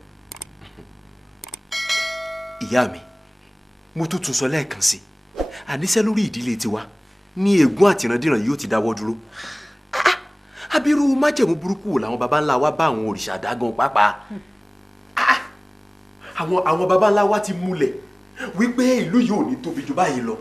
ìyá mi mo tún tún sọ lẹ́ẹ̀kan sí i. Àníṣe lórí ìdílé tiwa ní ègún àtìrandíran yóò ti dáwọ́ dúró. Ah, abirú májẹ̀mú burúkú làwọn baba ńlá wa bá àwọn òrìṣà dágan pàápàá? Ah, àwọn àwọn baba ńlá wa ti múlẹ̀ wípé ìlú yìí ò ní tóbi jù báyìí lọ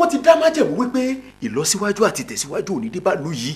wọ́n ti dá májẹ̀mú wípé ìlọsíwájú àti tẹ̀síwájú ò ní dé bá ìlú yìí.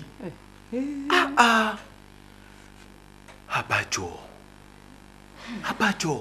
Ah, ah. àbájọ àbájọ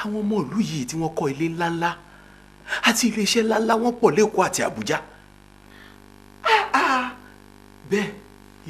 àwọn ọmọ ìlú yìí tí wọ́n kọ́ ilé ńláńlá àti iléeṣẹ́ ńláńlá wọ́n pọ̀ lẹ́kọ̀ọ́ àti àbújá. Ah, ah. bẹ́ẹ̀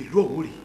ìlú ọ̀hún rèé.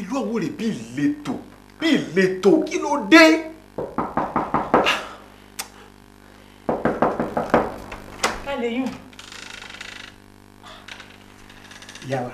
Ìlú ọ̀hún rèé bí ìletò bí ìletò. Kí ló dé. Ká lè yùn. ìyá wa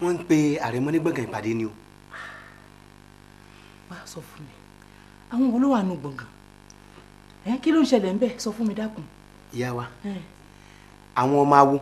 wọ́n ń pe àrẹ̀mọ ní gbọ̀ngàn ìpàdé ni o. wá sọ fún mi àwọn wo ló wà nù gbọ̀ngàn ẹ kí ló ń ṣẹlẹ̀ ńbẹ̀ sọ fún mi dákun. ìyá wa àwọn ọmọ awo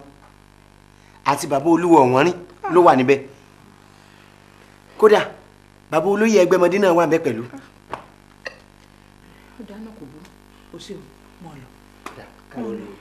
àti bàbá olúwo ọ̀wọ́nrín ló wà níbẹ̀ kódà bàbá olóyè ẹgbẹ́mọdé náà wà níbẹ̀ pẹ̀lú. ó dáná kò burú o ṣeun. Káwọn lò.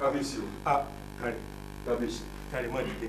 kábíyèsí o ah kárí kábíyèsí kárí má dìde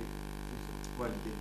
má dìde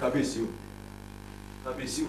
kábíyèsí o kábíyèsí o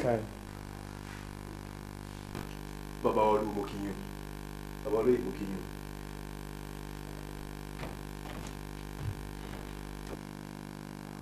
bàbá wa ló mọ kí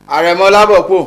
àrẹ̀mọ lábọ̀pọ̀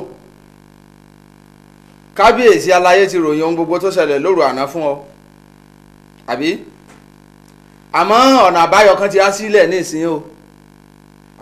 kábíyèsí aláyé ti ròyìn ohun gbogbo tó ṣẹlẹ̀ lóru àná fún ọ. Àbí? Àmọ́ ọ̀nà àbáyọ kan ti há sílẹ̀ nísìnyí o.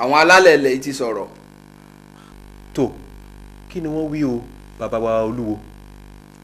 Àwọn alálẹ̀ ilẹ̀ ti sọ̀rọ̀. tó kí ni wọ́n wí o bàbá wa olúwo.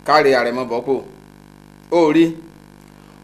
káre àrẹ̀mọ bọ́pọ̀ ó rí.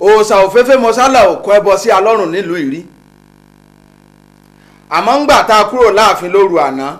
Òòṣà òféfé mọ́sálà ò kọ́ ẹbọ sí alọ́run nílùú ìrí àmọ́ ńgbà tá a kúrò láàfin lóru àná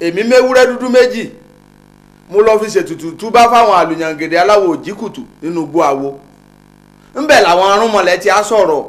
èmi méwúrẹ́ dúdú méjì. Mo lọ fi ṣètùtù túbá fáwọn àlùyàngèdè aláwọ̀ òjìkùtù nínú igbó awo. Ńbẹ̀ làwọn arúnmọlẹ̀ ti á sọ̀rọ̀.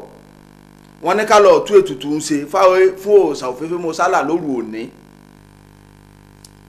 Wọ́n ní ká lọ tú ètùtù ń ṣe fún òòṣà òféfé mọ́sálà lóru òní.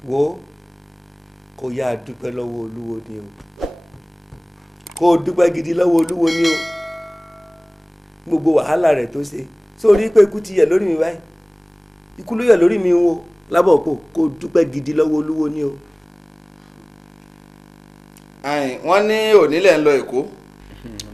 wo kó yá a dúpẹ́ lọ́wọ́ olúwo ni o. Kó o dúpẹ́ gidi lọ́wọ́ olúwo ni o. Gbogbo wàhálà rẹ̀ tó ṣe. Sórí pé ikú ti yẹ lórí mi báyìí? Ikú ló yẹ lórí mi o lábọ̀ pò kó dúpẹ́ gidi lọ́wọ́ olúwo ni o. Wọ́n ní onílẹ̀ ń lọ èkó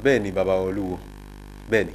bẹ́ẹ̀ ni bàbá olúwo bẹ́ẹ̀ ni.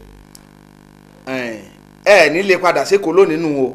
Ẹ ní lè padà sékòó lónìí nù o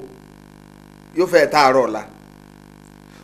yóò fẹ́ tààrọ̀ ọ̀la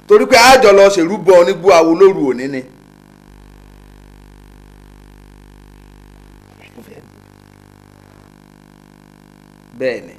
torí pé àjọ lọ ṣèrúbọ nígbó awo lóru òní ni. bẹ́ẹ̀ ni.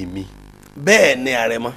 èmi. bẹ́ẹ̀ ni àrẹ̀mọ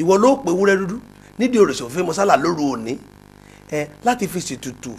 ìwọ ló pè wúrẹ́ dúdú nídìí òrìṣà òfin mọ́sálà lóru òní ẹ láti fi ṣètùtù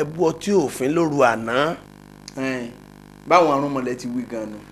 ẹbú ọtí òfin lóru àná. báwọn arúnmọlẹ̀ ti wí gan-an.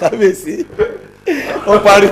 kábíyèsí ó parí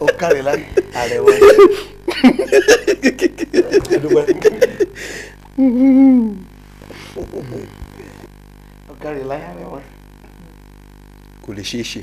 ó kárẹ̀ láti àrẹ̀wọ̀ ó kárẹ̀ láì àrẹ̀wọ̀. kò lè ṣeé ṣe.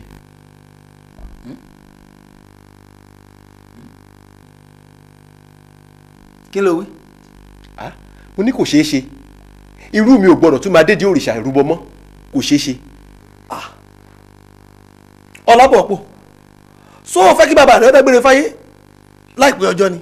kí ló wí. Ah, mo ní kò ṣeé ṣe irú mi ò gbọdọ̀ tún máa dédé òrìṣà ìrúbọ mọ́ kò ṣeé ṣe. ọlábọ̀pọ̀ so o fẹ́ kí bàbá rẹ dágbére fáyé láìpẹ́ ọjọ́ ni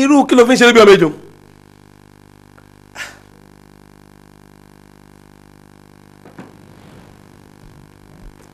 irú kí ló fi ń ṣe níbi ọmọ ejò.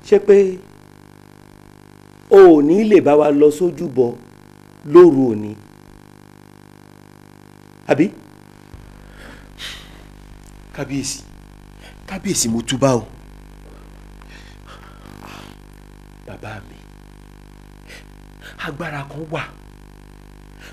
ṣé pé o ò ní lè bá wa lọ sójúbọ lóru òní àbí. kábíyèsí kábíyèsí mo túbá o bàbá mi agbára kan wà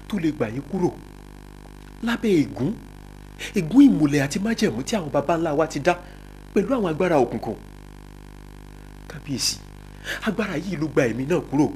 tó lè gbà yín kúrò. Lábẹ́ ègún ègún ìmùlẹ̀ àti májẹ̀mú tí àwọn baba ńlá wa ti dá pẹ̀lú àwọn agbára òkùnkùn. Kábíyèsí agbára yìí ló gba ẹ̀mí náà kúrò.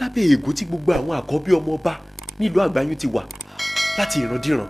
Lábẹ́ ègún tí gbogbo àwọn àkọ́bí ọmọ ọba nílùú àgbáyún ti wà láti ìrandíran.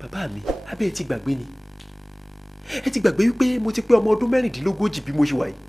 Bàbá mi abẹ́ ẹ ti gbàgbé ni. Ẹ ti gbàgbé wípé mo ti pé ọmọ ọdún mẹ́rìndínlógójì bí mo ṣe wà yìí.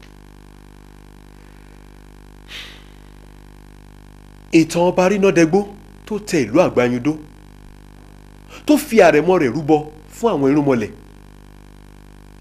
Ìtàn ọba rínàdẹ́gbó tó tẹ ìlú àgbáyúndó tó fi àrẹ̀mọ rẹ̀ rúbọ fún àwọn irúnmọlẹ̀.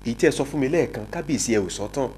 Èyí tí ẹ sọ fún mi lẹ́ẹ̀kan kábíyèsí ẹ ò sọ tán.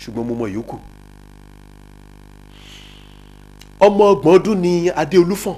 Ṣùgbọ́n mo mọ ìyókù. Ọmọ ọgbọ̀n ọdún ni adéolúfọ̀n.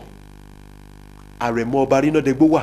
Àrẹ̀mọ ọba rínàdẹ́gbó wà.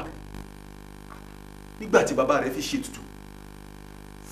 Nígbà tí bàbá rẹ̀ fi ṣètùtù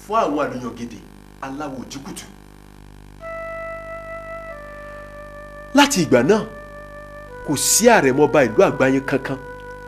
fún àwọn àlùyàn gèdè aláwọ̀ òjìkùtù láti ìgbà náà kò sí àrẹ̀mọba ìlú àgbáyé kankan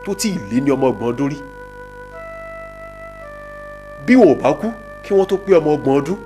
tó tí ì lé ní ọmọ ọgbọ̀n ọdún rí. Bí wọn ò bá kú kí wọ́n tó pé ọmọ ọgbọ̀n ọdún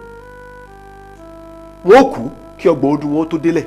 wọn ò kú kí ọgbọ̀n ọdún wọn tó délẹ̀.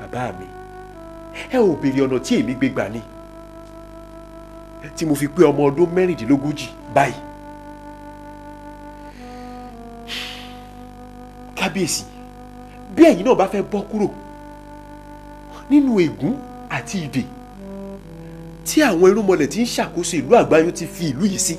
Bàbá mi ẹ ò béèrè ọ̀nà tí èmi gbé gbà ni. Tí mo fi pé ọmọ ọdún mẹ́rìndínlógójì báyìí. Kábíyèsí bí ẹ̀yin náà bá fẹ́ bọ́ kúrò nínú ègún àti ìdè tí àwọn irúnmọlẹ̀ tí ń ṣàkóso ìlú àgbáyé ti fi ìlú yìí sí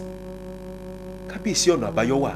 kábíyèsí ọ̀nà àbáyọ wà.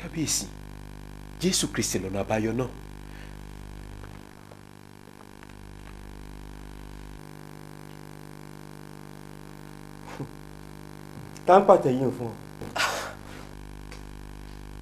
kábíyèsí jésù kristi lọ́nà àbáyọ náà. Tá ń pàtẹ́yìn fún ọ.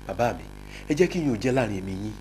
bàbá mi ẹ jẹ́ kí yín ò jẹ́ láàárín èmi yín.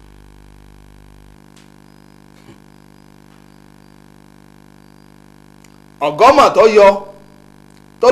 ọ̀gọ́mọ̀ tó yọ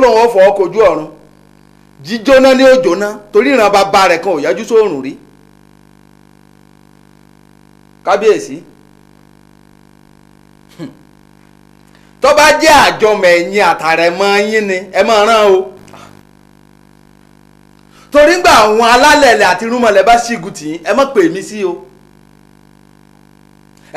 lóun ó fọwọ́ kojú ọ̀run jíjóná ní òjòná torí ìran bàbá rẹ̀ kan ò yájú sóòrùn rí kábíyèsí tó bá jẹ́ àjọmọ̀ ẹ̀yìn àtàrẹ̀mọ yín ni ẹ máa rán o torí gbà àwọn alálẹ̀lẹ̀ àti rúmọlẹ̀ bá ṣígun tì í ẹ má pè mí sí o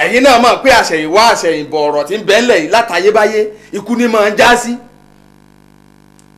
ẹ̀yin náà mọ̀ pé àṣẹ̀yìnwá àṣẹ̀yìnbọ̀ ọ̀rọ̀ tí ń bẹ ńlẹ̀ yìí látayébáyé ikú ni máa ń já sí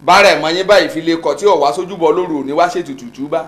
bárẹ̀ mọ́ yín báyìí fi lè kọ̀ tí ọ̀wá sójúbọ lóru òní wá ṣètùtù túbá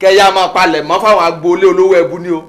kẹyà máa palẹ̀ mọ́ fáwọn agboolé olówó ẹbú ni o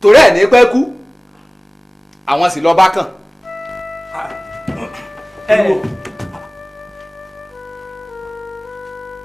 torí ẹ̀ ní pẹ́ kú àwọn sì lọ bá kàn.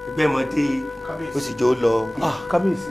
ẹgbẹ́ ọmọdé ó sì jó lọ. kábíyèsí.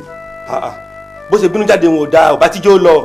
bó ṣe bínú jáde wọn ò dáa ọba tí jó lọ.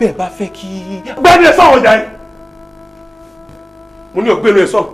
bẹ́ẹ̀ bá fẹ́ kí. gbẹ́ni ẹ̀ sọ̀rọ̀ jà yín mo ní ògbénu ẹ̀ sọ̀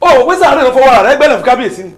ó wọ́n pèsè àárẹ̀ fọwọ́ rẹ̀ gbẹ́lẹ̀ fún kábíyèsí ni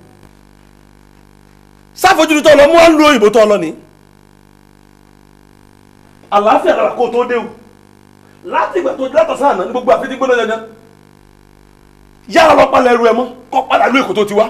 sáfojúdu tó lọ mú àlù òyìnbó tó lọ ní. àlàáfíà lára kó tó déwu láti ìgbà tó látọ̀ sáà náà ní gbogbo àfi tí gbóná yanyan yára lọ palẹ̀ ẹrù ẹ mọ́ kọ́ padà lú èkó tó ti wá.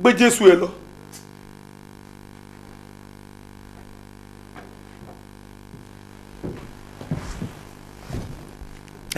Gbé jésù ẹ lọ.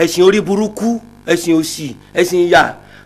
ẹ̀sìn orí burúkú ẹ̀sìn òṣì ẹ̀sìn ìyà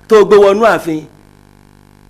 tó gbé wọnú ààfin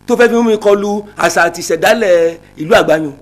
tó fẹ́ fi mú mi kọlu àṣà àti ìṣẹ̀dálẹ̀ ìlú àgbáyùn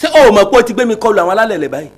ṣé o mọ̀ pé o ti gbé mi kọlu àwọn alálẹ̀ lẹ̀ báyìí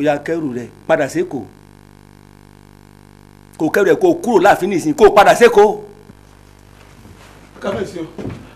kò yá kẹrù rẹ padà sékòó. Kò kẹrù rẹ kó kúrò láàfin nìsín kó o padà sékòó. kábíyèsí o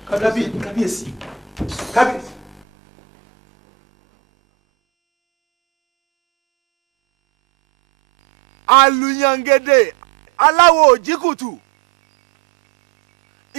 kábíyèsí kábíyèsí alùyàngédé aláwo òjìkùtù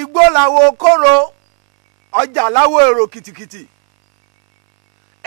igbó làwo kóró ọjà láwo èrò kìtìkìtì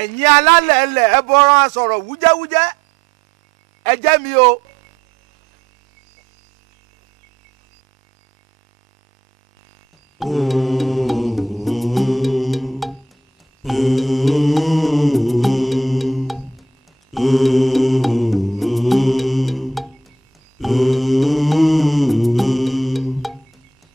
ẹ̀yin alálẹ̀ ẹlẹ̀ ẹ bọ́rọ̀ sọ̀rọ̀ wújẹ́wújẹ́. Ẹ jẹ́ mi o. ẹ̀yin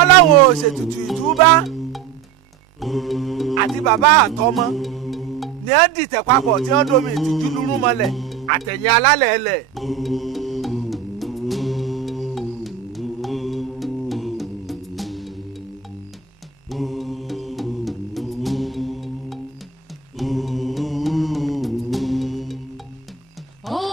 wọ́n láwọn ò ṣètùtù ìtúbá àti bàbá àtọmọ ni ẹ dìtẹ̀ papọ̀ tí wọ́n domi ìtìjú lúrú mọ́lẹ̀ àtẹ̀yìn alálẹ̀ ẹlẹ̀.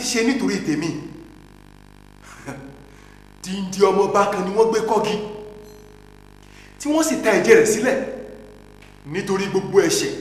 Ti ṣe nítorí tèmi. Díndí ọmọọba kan ni wọ́n gbé kọ́gi tí wọ́n sì ta ẹ̀jẹ̀ rẹ̀ sílẹ̀ nítorí gbogbo ẹ̀ṣẹ̀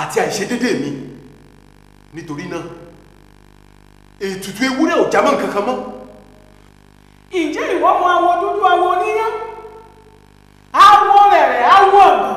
àti àìṣedédé mi. Nítorí náà ètùtù ewúrẹ́ ò jámọ́ nǹkan kan mọ́. Ǹjẹ́ ìwọ mọ awọ dúdú awọ oníyán? Awọ rẹ̀rẹ̀ awọ ọ̀gbìn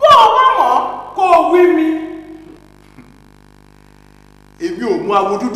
bó o bá mọ̀ kó o wí mi. èmi ò mú awo dúdú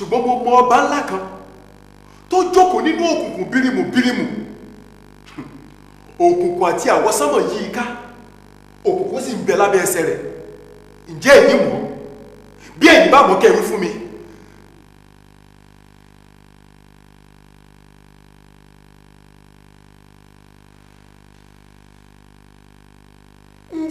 ṣùgbọ́n mo mọ ọba ńlá kan tó jókòó nínú òkùnkùn bírímù bírímù. Òkùnkùn àti àwọsánmọ̀ yí i ká òkùnkùn sì ń bẹ lábẹ́ ẹsẹ̀ rẹ̀. Ǹjẹ́ èyí mọ̀? Bí ẹ̀yin bá mọ̀ kẹ́ ẹ wí fún mi.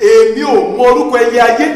Èmi ò mọ orúkọ ẹyẹ ayé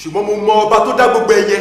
ṣùgbọ́n mo mọ ọba tó dá gbogbo ẹyẹ.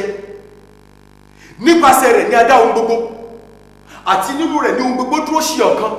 Nípasẹ̀ rẹ̀ ni a ohun gbogbo àti nínú rẹ̀ ni ohun gbogbo dúró ṣe ọ̀kan.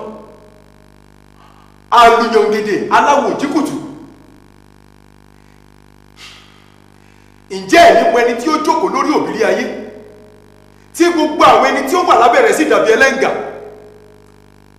Alùyọ̀ngèdè aláwọ̀ òjìkùtù ǹjẹ́ ẹ̀yin mọ ẹni tí ó jókòó lórí òbírí ayé? Tí gbogbo àwọn ẹni tí ó wà lábẹ́ rẹ̀ dàbí ẹlẹ́ngà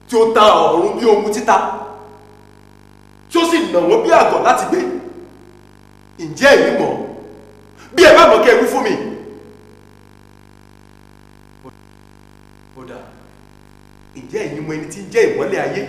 tí ó ta ọ̀run bí ohun títa tí ó sì nà wọ́n bí àgọ̀ láti gbé. Ǹjẹ́ ẹ̀yin mọ̀? Bí ẹ bá mọ̀ kẹ́ ẹ wí fún mi. ó dà. Ǹjẹ́ ẹ̀yin mọ ẹni tí ń jẹ́ ìmọ́lẹ̀ ayé?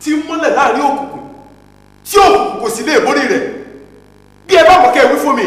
Tí ń mọ́lẹ̀ láàárín òkùnkùn tí òkùnkùn kò sì lè borí rẹ̀. Bí ẹ bá mọ̀ kẹ́ ẹ wí fún mi.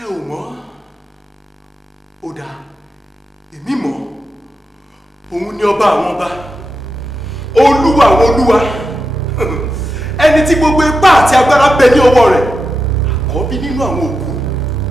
ẹ ò mọ̀ ó dà èmi mọ̀ òun ni ọba àwọn ọba. Olúwa àwọn olúwa. Ẹni tí gbogbo ipá àti agbára bẹ ní ọwọ́ rẹ̀. Àkọ́bí nínú àwọn òkú.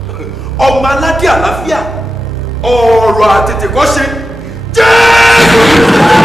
Ọmọ aládé àlàáfíà. Ọ̀rọ̀ àtètèkọ́ṣe òrùbọ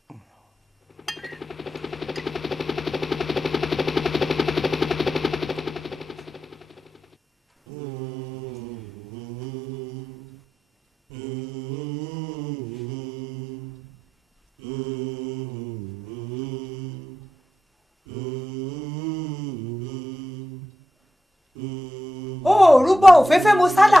sálà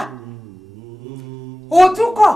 òtúkọ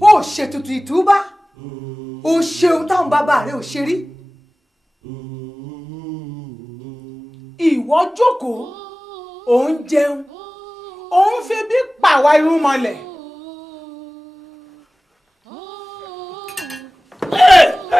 ó ṣètùtù ìtúbá ó ṣeun táwọn bàbá rẹ ò ṣe rí. ìwọ jókòó òun jẹun òun fi bí pàwa irun mọ́lẹ̀.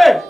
orí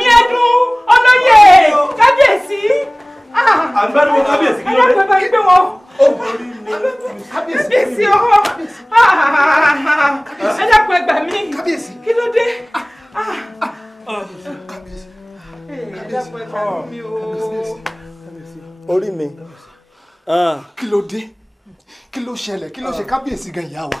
kábíyèsí gan ìyá wa.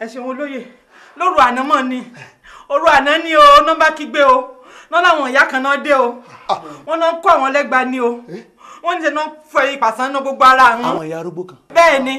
ẹ ṣeun olóyè lóru àná mọ̀ ni. Òru àná ni o nọ́mbà kígbe o. Náà làwọn ìyá kan náà dé o. Wọ́n náà kó àwọn lẹ́gba ni o. Wọ́n ní ṣe náà fọ ẹyin pàṣán náà gbogbo ara àwọn. àwọn ìyá arúgbó kan. bẹ́ẹ̀ ni.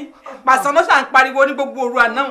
Pàṣán náà ṣà ń pariwo ní gbogbo òru àná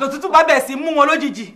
lòtútù bá bẹ̀ sí mú wọn lójijì.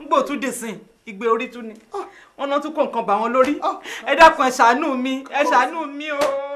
Nígbò tún dè sìn ìgbé orí tún ni. Wọ́n náà tún kó nǹkan bà wọ́n lórí. Ẹ dákun ẹ ṣàánú mi. Ẹ ṣàánú mi o.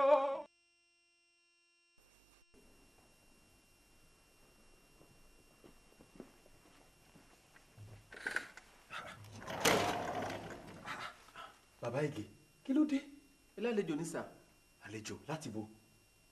bàbá ìgè kí ló dé ẹlẹ́lẹ́jọ ní sà. Àlejò láti bo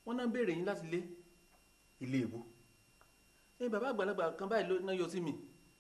wọ́n náà ń béèrè yín láti lé ilé ìbò ẹ bàbá àgbàlagbà kan báyìí náà yọ sí mi.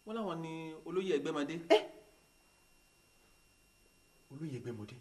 Wọ́n láwọn ni olóyè ẹgbẹ́mọdé. olóyè ẹgbẹ́mọdé?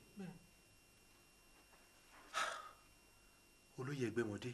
Olóyè ẹgbẹ́mọdé.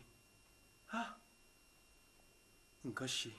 Nǹkan ṣe.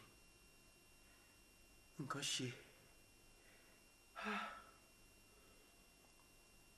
Nǹkan ṣe.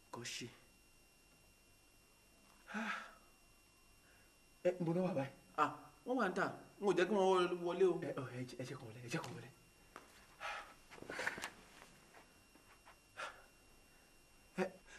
Nǹkan ṣe ẹ ń bọ́ná wà báyìí. ah wọ́n wà ń tà. N ò jẹ́ kí wọ́n wọlé o. ẹ ẹ ẹ jẹ́ kó wọlé ẹ jẹ́ kó wọlé.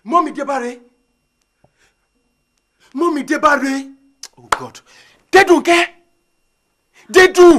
mọ́mí débàrè mọ́mí débàrè oh god. Dédùnkẹ́ dédùn.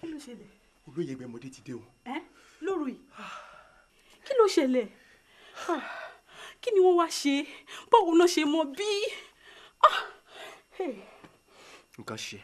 kí ló ṣẹlẹ̀? Olóyè ẹgbẹ́mọdé ti dé o. ẹ́ lóru yìí. Kí ló ṣẹlẹ̀? Ah, kí ni wọ́n wá ṣe báwo náà ṣe mọ bí. Ah, hey. nǹkan ṣe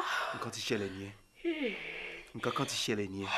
Ah, nǹkan ti ṣẹlẹ̀ nìyẹn nǹkan kan ti ṣẹlẹ̀ nìyẹn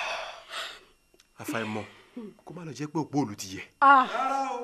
àfàìmọ̀ kó má lọ jẹ́ pé òpó òòlù ti yẹ. rárá o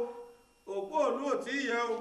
òpó òlú ò tí ì yẹ o.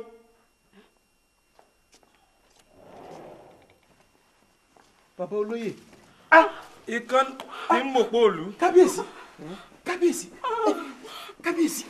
bàbá olóyè. ìkan tí ń mọ̀pó òlú. kábíyèsí kábíyèsí kábíyèsí.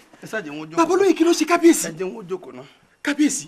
Bàbá olóyè kí ló ṣe kábíyèsí. ẹ jẹ́ wọn jókòó náà. kábíyèsí.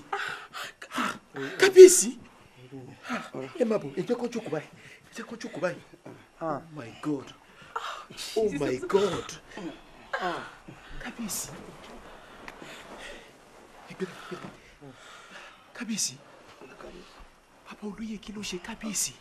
Kábíyèsí. Ẹ máa bọ̀ ẹ jẹ́ kó jókòó báyìí ẹ jẹ́ kó jókòó báyìí. Oh my god. Oh my god. Kábíyèsí. Kábíyèsí. Bàbá olóyè kí ló ṣe kábíyèsí.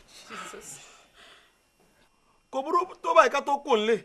kò burú tó báyìí ká tó kò ń lè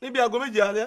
níbi aago méje alẹ́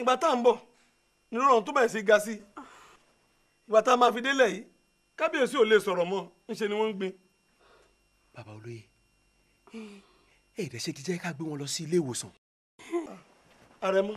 ìgbà tá à ń bọ̀ nínú ọ̀run tó bẹ̀rẹ̀ sí ga sí ìgbà tá a máa fi délẹ̀ yìí kábíyèsí ò lè sọ̀rọ̀ mọ́ ńṣe ni wọ́n ń gbin. bàbá olóyè ẹ ẹ̀ dẹ́sẹ̀ ti jẹ́ ká gbé wọn lọ sí ilé ìwòsàn. àrẹ̀mọ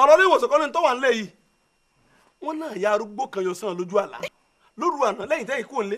ọ̀rọ̀ ilé ìwòsàn kọ́ni tó wà nílẹ̀ yìí wọ́n náà ya arúgbó kan yọ sàn lójú àlá lóru àná lẹ́yìn tẹ́yìn kò ń lé.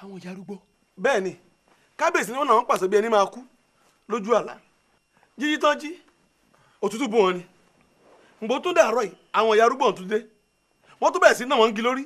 àwọn ìyá arúgbó. bẹ́ẹ̀ ni kábíyèsí ni wọ́n náà wọ́n pàṣẹ bí ẹni máa kú lójú àlá. Jíjí tán jí òtútù bò wọn ni. Ngbó tó dàárọ̀ yìí àwọn ìyá arúgbó ọ̀tún dé. Wọ́n tó bẹ̀rẹ̀ sí náà wọ́n ń gi lórí.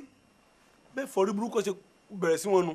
Bẹ́ẹ̀ fọ́rí burúkú ṣe bẹ̀rẹ̀ sí wọn nu.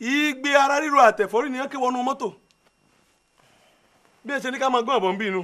Igbe ara ríro àtẹ̀fọ́rí ni wọ́n ké wọnú mọ́tò. Bí ẹ ṣe ní ká máa gbọ́n àbọ̀ ń bí inú.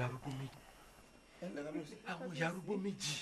Ìyá arúgbó méjì. Àwọn ìyá arúgbó méjì.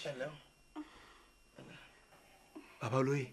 Bàbá olóyè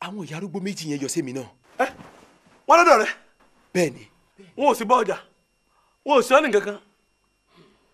àwọn ìyá arúgbó méjì yẹn yọ sí mi náà. wọ́n lọ́dọ̀ rẹ̀. Bẹ́ẹ̀ ni wọn ò sí bọ́ ọjà. Wọn ò sí ọ́ ní nǹkan kan.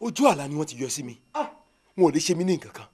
ojú àlá ni wọ́n ti yọ sí mi. Wọn ò lè ṣe mí ní nǹkan kan.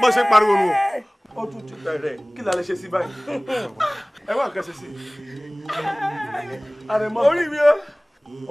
bó ṣe pariwo o ó tún ti bẹ̀rẹ̀. Kí la lè ṣe sí báyìí? Ẹ wá nǹkan ṣe sí. Àrẹ̀mọ orí mi o.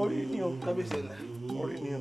Orí ni o kábíyèsí ẹ̀ orí ni o.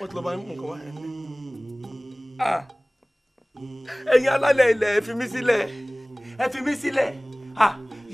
Wọ́n ti lọ bá nǹkan wá. Ẹ̀ ní. ẹ̀yin alálẹ̀ ilẹ̀ ẹ fi mí sílẹ̀. Ẹ fi mí sílẹ̀.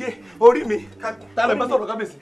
Yé orí mi. Tálẹ̀ bá sọ̀rọ̀ kábíyèsí?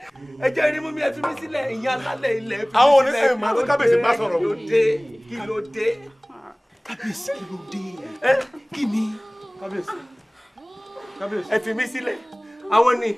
Ẹ jẹ́ irin mú mi ẹ fi mí sílẹ̀. Ẹ̀yin alálẹ̀ ilẹ̀ ẹ fi mí sílẹ̀ Àwọn oníṣẹ́ ìmọ̀ àti kábíyèsí bá sọ̀rọ̀. kí ló dé? Kí ló dé. Kábíyèsí kí ló dé? Kí ni? Kábíyèsí. Kábíyèsí. Ẹ fi mí sílẹ̀. Àwọn ni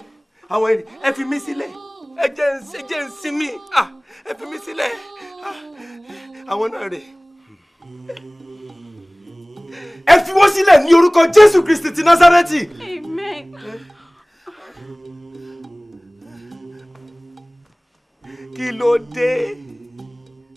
àwọn ni. Ẹ fi mí sílẹ̀. Ẹ jẹ́ ń ẹ jẹ́ ń sinmi. Ah, ẹ fi mí sílẹ̀. Ah, àwọn náà rè. Ẹ fi wọ́n sílẹ̀ ní orúkọ jésù kristi ti násárẹ́tì. Amen. kí ló dé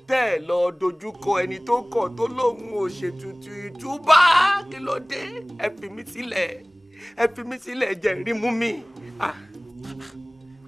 tẹ́ lọ dojúkọ ẹni tó kọ̀ tó lóun ò ṣètùtù ìtúbà kí ló dé? Ẹ fi mí sílẹ̀. Ẹ fi mí sílẹ̀ jẹ́ rí mú mi. Ah.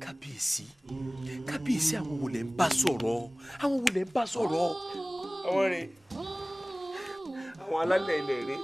kábíyèsí kábíyèsí àwọn wo lẹ ń bá sọ̀rọ̀? Àwọn wo lẹ ń bá sọ̀rọ̀. àwọn rè. Àwọn alálẹ̀ ilẹ̀ rè.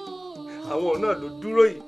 Àwọn náà ló dúró yìí.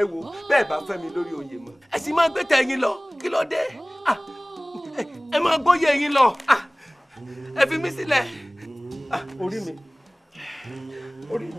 Ẹ wo bẹ́ẹ̀ bá fẹ́ mi lórí oyè mọ́. Ẹ sì máa gbé tẹ̀yìn lọ. Kí ló dé? Ah, ẹ máa gbóyè yín lọ. Ah, ẹ fi mí sílẹ̀. Ah, orí mi. Orí mi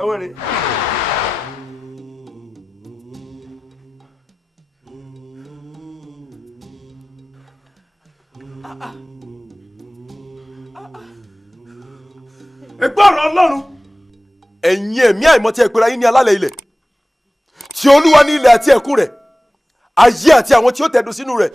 àwọn rè. ẹgbẹ́ ọ̀rọ̀ ọlọ́run. ẹ̀yin ẹ̀mí àìmọ́ tí ẹ pera yín ní alálẹ̀ ilẹ̀. Tí olúwa ní ilẹ̀ àti ẹ̀kún rẹ̀. Ayé àti àwọn tí ó tẹ̀dó sínú rẹ̀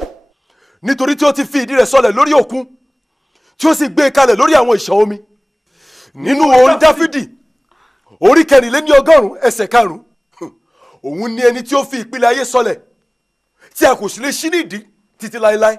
nítorí tí ó ti fi ìdí rẹ̀ sọlẹ̀ lórí òkun tí ó sì gbé e kalẹ̀ lórí àwọn ìṣàn omi. Nínú orin dáfídì. Orí kẹrìnléní ọgọ́rùn-ún ẹsẹ̀ karùn-ún òun ni ẹni tí ó fi ìpìlẹ̀ ayé sọlẹ̀ tí a kò sì lè ṣí nídìí títí láéláé.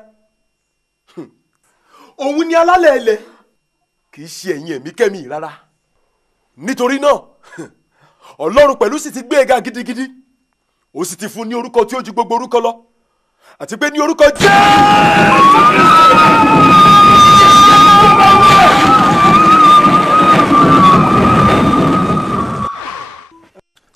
Òun ni alálẹ̀ ilẹ̀. Kì í ṣe ẹ̀yin ẹ̀mí kẹ́mi rárá. Nítorí náà ọlọ́run pẹ̀lú sì ti gbé e ga gidigidi. Ó sì ti fún ní orúkọ tí ó ju gbogbo orúkọ lọ àti pé ní orúkọ jẹ́.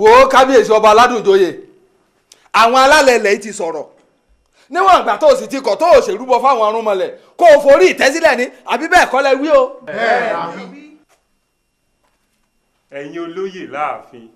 wo kábíyèsí ọba aládùnjoyè àwọn alálẹ̀ ilẹ̀ yìí ti sọ̀rọ̀ níwọ̀n ìgbà tó o sì ti kọ̀ tó o ṣèrúbọ fáwọn arúnmọlẹ̀ kó o forí ìtẹ́sílẹ̀ ní àbí bẹ́ẹ̀ kọ́ lẹ wí o. ẹ̀yin olóyè láàfin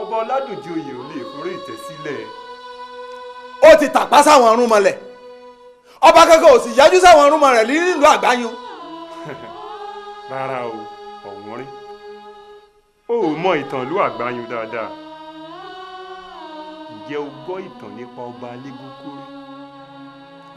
ọba ọládùnjì oyè ò lè forí ìtẹ́ sílẹ̀. Ó ti tàpá sáwọn ọrùn mọlẹ̀ ọba kankan ò sì yájú sáwọn ọrùn mọlẹ̀ nílùú àgbáyún. rárá o ọ̀wọ́n rí o ò mọ ìtàn ìlú àgbáyún dáadáa ǹjẹ́ o gbọ́ ìtàn nípa ọba alégúngó rí.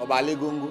ọba alégóńgó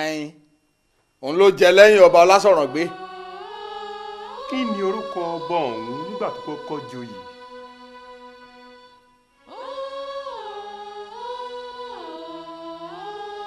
ẹyin òun ló jẹ lẹ́yìn ọba ọlásọ̀rọ̀gbé. kí ni orúkọ ọba ọ̀hún nígbà tó kọ́kọ́ joyè.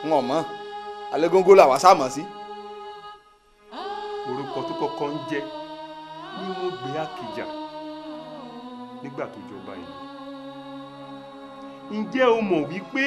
N ò mọ̀ alégóńgó làwa sá mọ̀ sí. orúkọ tó kọ́kọ́ ń jẹ́ ní wọ́n gbé àkìjà nígbà tó jọba ìlú. ǹjẹ́ o mọ̀ wípé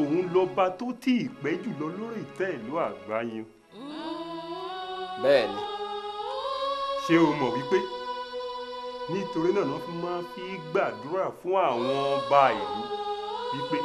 òun lọ́ba tó tí ì pẹ́ jùlọ lórí ìtẹ́ ìlú àgbáyé. bẹ́ẹ̀ ni. ṣé o mọ̀ wípé nítorí náà wọ́n fi máa fi gbàdúrà fún àwọn ọba ìlú wípé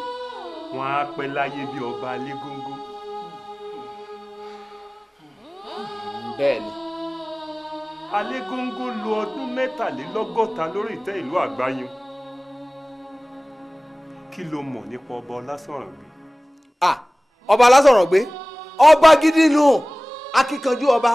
wọ́n á pẹ́ láyé bí ọba alégóńgó. bẹ́ẹ̀ ni. alégóńgó lo ọdún mẹ́tàlélọ́gọ́ta lórí ìtẹ́ ìlú àgbáyé kí ló mọ̀ nípa ọba ọlásọ̀rọ̀gbé. ah ọba alásọ̀rọ̀gbé ọba gidi nù akíkanjú ọba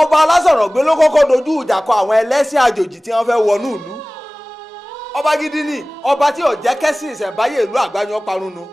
ọba alásọ̀rọ̀gbé ló kọ́kọ́ dojú ìjà kọ àwọn ẹlẹ́sìn àjòjì tí wọ́n fẹ́ wọnú ìlú ọba gidi ni ọba tí ò jẹ́ kẹ́sìn ìṣẹ̀ǹbáyé ìlú àgbáyọ parun nu.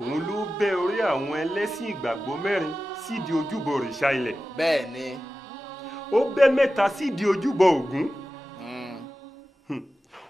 òun ló bẹ́ orí àwọn ẹlẹ́sìn ìgbàgbọ́ mẹ́rin sídìí ojúbọ òrìṣà ilẹ̀. bẹ́ẹ̀ ni. ó bẹ́ mẹ́ta sídìí ojúbọ ògún.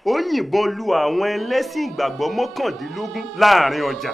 ó yìnbọn lu àwọn ẹlẹ́sìn ìgbàgbọ́ mọ́kàndínlógún láàárín ọjà.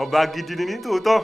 ọba gidi ni nítòótọ́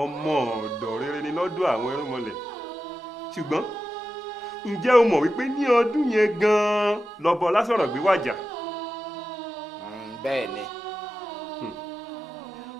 ọmọ ọ̀dọ̀ rere ni lọ́dọ̀ àwọn irúnmọlẹ̀ ṣùgbọ́n ǹjẹ́ o mọ̀ wípé ní ọdún yẹn gan-an lọ́bọ lásọ̀rọ̀gbé wàjà. bẹ́ẹ̀ ni.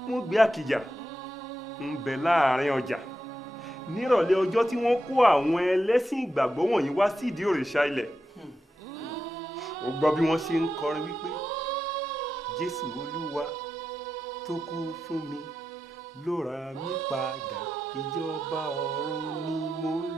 wọ́n gbé àkìjà ń bẹ láàárín ọjà. Nírọ̀lẹ́ ọjọ́ tí wọ́n kó àwọn ẹlẹ́sìn ìgbàgbọ́ wọ̀nyí wá sídìí òrìṣà ilẹ̀. Ó gbọ́ bí wọ́n ṣe ń kọrin wípé jésù olúwa tó kú fún mi ló ra mí padà. Ìjọba ọ̀run ni mo ń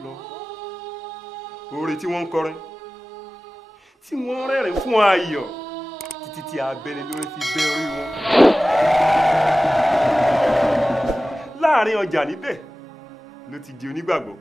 orin tí wọ́n ń kọrin tí wọ́n rẹ́rìn fún ayọ̀ títí tí abẹ́ni lórí fi bẹ́ orí wọn. láàárín ọjà níbẹ̀ ló ti di onígbàgbọ́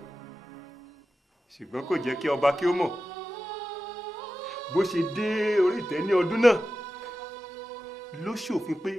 ṣùgbọ́n kò jẹ́ kí ọba kí ó mọ̀ bó ṣe dé orí ìtẹ́ ní ọdún náà ló ṣòfin pé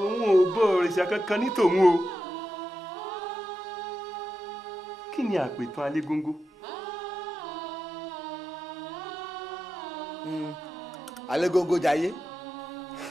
òun ò bọ òrìṣà kankan ní tòun o kí ni àpètàn alégóńgó. Alégóńgó jayé.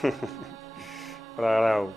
rárá o.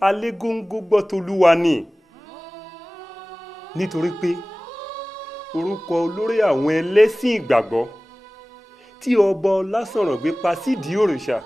Alégóńgó gbọ́ tolúwa ni. Nítorí pé orúkọ olórí àwọn ẹlẹ́sìn ìgbàgbọ́ tí ọba ọlásọ̀rọ̀gbé pa sídìí òrìṣà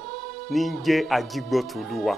ní í jẹ́ ajígbọ́tolúwa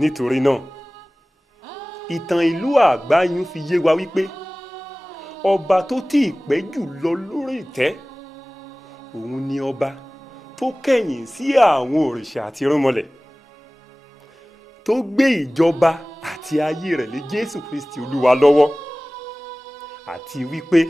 nítorí náà ìtàn ìlú àgbáyún fi yé wa wípé ọba tó tí ì pẹ́ jù lọ lórí ìtẹ́ òun ni ọba tó kẹ̀yìn sí àwọn òrìṣà àti irúnmọlẹ̀ tó gbé ìjọba àti ayé rẹ̀ lé jésù kristi olúwa lọ́wọ́ àti wípé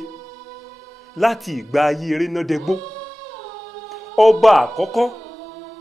láti ìgbà ayé erénádẹ́gbó ọba àkọ́kọ́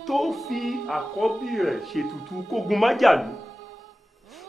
tó fi àkọ́bí rẹ̀ ṣètùtù kógun májàlú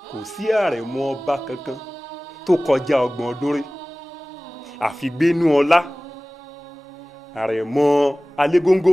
kò sí àrẹ̀mọ ọba kankan tó kọjá ọgbọ̀n ọdún rí. Àfi gbénú ọlá àrẹ̀mọ alégóńgó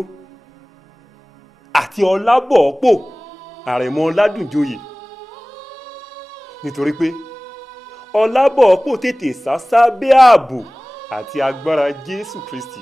àti ọlábọ̀ọ́pọ̀ àrẹ̀mọ ọládùnjoyè nítorí pé ọlábọ̀ọ́pọ̀ tètè sá sábẹ́ ààbò àti agbára jésù kristi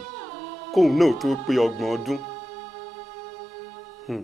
kóun náà tó pé ọgbọ̀n ọdún. Hmm.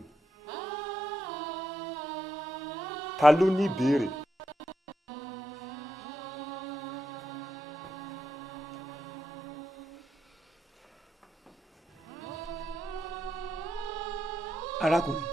ta ló ní ìbéèrè. Arákùnrin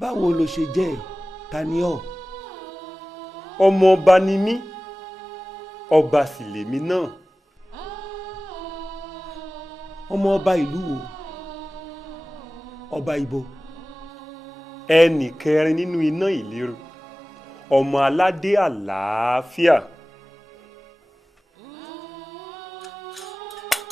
báwo ló ṣe jẹ́ ta ni ọ́. ọmọ ọba ni mí ọba sì lèmi náà. ọmọ ọba ìlú wo ọba ibo. ẹnì kẹrin nínú iná ìléru ọmọ aládé àlàáfíà.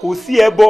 Kò sí ẹbọ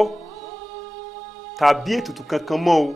tàbí ètùtù kankan mọ́ o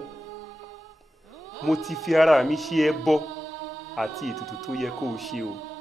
mo ti fi ara mi ṣe ẹbọ àti ètùtù tó yẹ kó o ṣe o.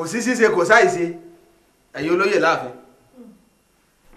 kò sí ṣíṣe kò sáìṣe ẹ̀yin olóyè láàfin.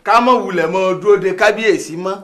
Ká mọ̀ wulẹ̀ mọ́ dúró de kábíyèsí mọ́.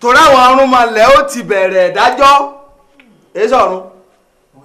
Torí àwọn arúnmalẹ̀ ó ti bẹ̀rẹ̀ ìdájọ́. Èyí sọ̀run.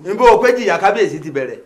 Níbo péjìyà kábíyèsí ti bẹ̀rẹ̀.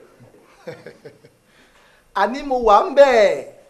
àní mo wà ń bẹ̀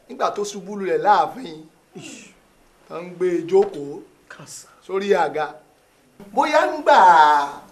nígbà tó ṣubú lulẹ̀ láàfin. Tó ń gbé jókòó sórí àga. Bóyá ń gbà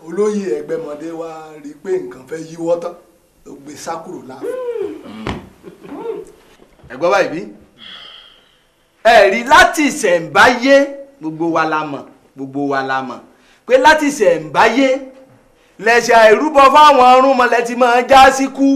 olóyè ẹgbẹ́mọdé wa rí i pé nǹkan fẹ́ yíwọ́ tán ló gbé sá kúrò láàfin. ẹ̀gbọ́n báyìí bí ẹ̀rí láti ìṣẹ̀ǹbáyé gbogbo wa la mọ̀ gbogbo wa la mọ̀ pé láti ìṣẹ̀ǹbáyé lẹ̀ṣẹ̀ àìrúbọ fáwọn ọ̀rúnmọlẹ̀ ti máa já síkú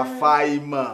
àfàìmọ̀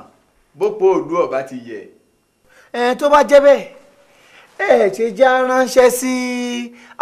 bópo òdu ọba ti yẹ. ẹ tó bá jẹ́ bẹ́ẹ̀ ẹ ṣe já ránṣẹ́ sí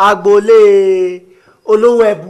agboolé olówó ẹbú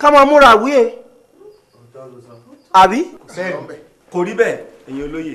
ká máa múra wíyẹ àbí. kò rí bẹ́ẹ̀ ẹ̀yin olóyè.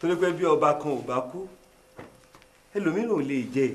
Torí pé bí ọba kan ò bá kú ẹlòmíràn ò lè jẹ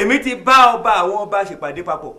èmi ti bá ọba àwọn ọba ṣèpàdé papọ̀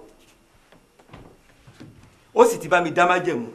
ó sì ti bá mi dá májẹ̀mú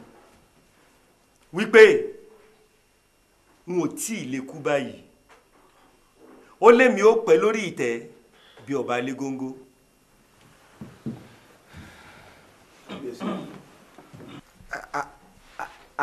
wípé n ò tí ì lè kú báyìí ó lé mi ó pẹ́ lórí ìtẹ́ bí ọba légóńgó.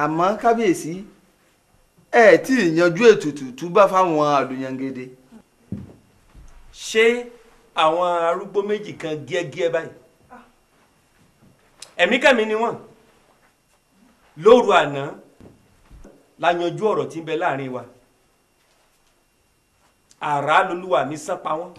àmọ́ kábíyèsí ẹ tí ì yanjú ètùtù túbá fáwọn àlùyangede. ṣé àwọn arúgbó méjì kan gíẹ́gíẹ́ báyìí. Ẹ̀mí kẹ́mi ni wọ́n. Lóru àná la yanjú ọ̀rọ̀ tí ń bẹ láàárín wa. Àrá lolúwa mi sán pa wọ́n.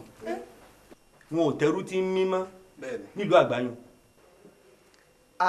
Wọn ò tẹ́rù tí ń mí mọ́ nílùú àgbáyùn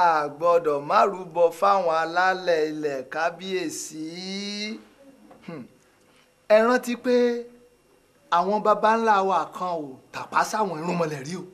a gbọ́dọ̀ má rúbọ fáwọn alálẹ̀ ilẹ̀ kábíyèsí. Hmm. ẹ rántí pé àwọn baba ńlá wa kan ò tàpá sáwọn irúnmọlẹ̀ rí o.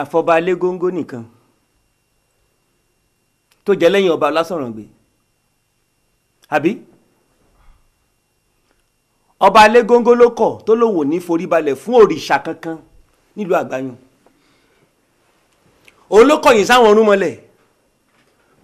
àfọba légóńgó nìkan tó jẹ́ lẹ́yìn ọba lásọ̀rọ̀ǹgbè àbí? Ọba légóńgó ló kọ̀ tó lòun ò ní foríbalẹ̀ fún òrìṣà kankan nílùú àgbáyùn òun ló kọ̀yìn sáwọn ọ̀rúnmọlẹ̀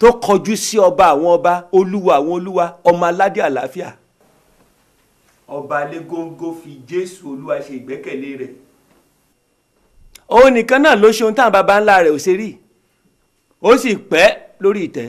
tó kọjú sí ọba àwọn ọba olúwa àwọn olúwa ọmọ aládé àlàáfíà ọba légóńgó fi jésù olúwa ṣe ìgbẹ́kẹ̀lé rẹ̀ òun nìkan náà ló ṣe ohun táwọn baba ńlá rẹ̀ ò ṣe rí ó sì pẹ́ lórí ìtẹ́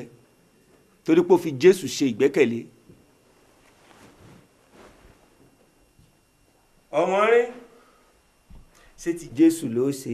torí pé ó fi jésù ṣe ìgbẹ́kẹ̀lé. ọmọ rí ṣé ti jésù ló ṣe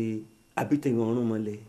àbítẹ̀yìn ọ̀run mọ́lẹ̀.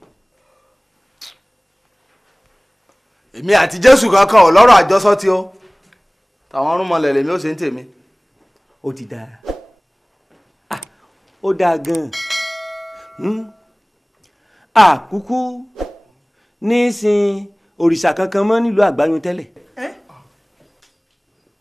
èmi àti jésù kankan ò lọ́rọ̀ àjọsọ tí ó tàwọn ọ̀rúnmọlẹ̀ lèmi ó ṣe ń tèmi. Ó ti dáa. Ah, ó dáa gan-an àkúkú ní í sin òrìṣà kankan mọ́ nílùú àgbáyún tẹ́lẹ̀.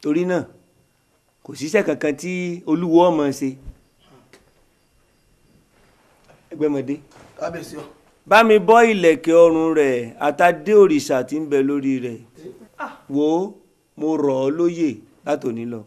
Torí náà kò síṣẹ́ kankan tí olúwo ọmọ ṣe. Ẹgbẹ́mọdé. Kábíyèsí o. bá mi bọ́ ìlẹ̀kẹ̀ ọrùn rẹ̀ àtàdé òrìṣà tí ń bẹ lórí rẹ̀. Wò ó mo rọ̀ ọ́ lóyè látòní lọ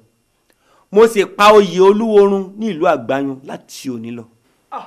mo sì pa oyè olúwo run ní ìlú àgbáyún láti òní lọ. Ah.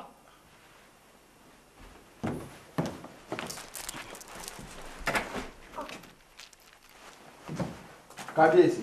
kábíyèsí.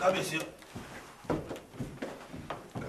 kábíyèsí.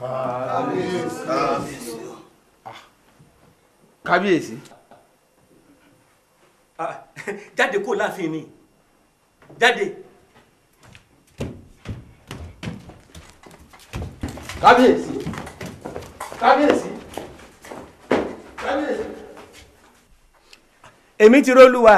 kábíyèsí. kábíyèsí. Ah. kábíyèsí. Ah. jáde kó láàfin mi jáde. Kábíyèsí. kábíyèsí. kábíyèsí. èmi ti rólúwa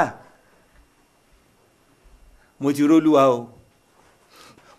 mo ti rólúwa o.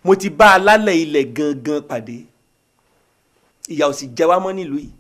Mo ti bá alálẹ̀ ilẹ̀ gangan pàdé. Ìyà ò sì jẹ wá mọ́ nílùú yìí.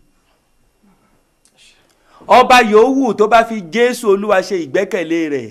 Ọba yòówù tó bá fi jésù olúwa ṣe ìgbẹ́kẹ̀lé rẹ̀.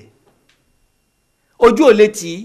Ojú ò lè tì í.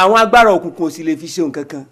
Àwọn agbára òkùnkùn ò sì lè fi ṣe nǹkan kan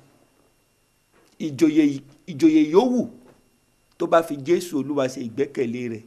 ìjòyè ìjòyè yòówù tó bá fi jésù olúwa ṣe ìgbẹ́kẹ̀lé rẹ̀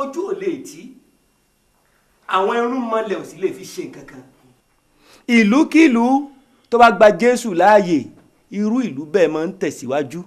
ojú ò lè tì àwọn irun mọ́lẹ̀ ò sì lè fi ṣe nǹkan kan ìlúkìlú tó bá gba jésù láàyè irú ìlú bẹ́ẹ̀ máa ń tẹ̀síwájú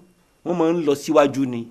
wọ́n máa ń lọ síwájú ni.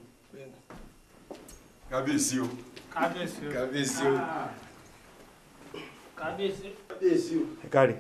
kábíyèsí o. kábíyèsí o. kábíyèsí o. kábíyèsí kábíyèsí o. ẹ káre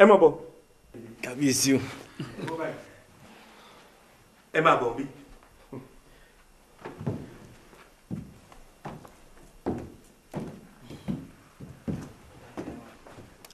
ẹ mọ̀ bọ̀. kábíyèsí o. ẹ máa bọ̀ bí.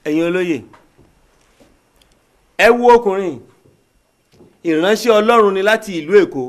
ẹ̀yin olóyè ẹ wo ọkùnrin ìránṣẹ́ ọlọ́run ni láti ìlú èkó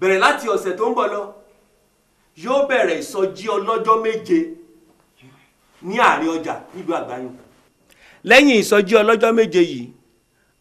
bẹ̀rẹ̀ láti ọ̀sẹ̀ tó ń bọ̀ lọ yóò bẹ̀rẹ̀ ìsọjí ọlọ́jọ́ méje ní àárín ọjà nílùú àgbáyùn lẹ́yìn ìsọjí ọlọ́jọ́ méje yìí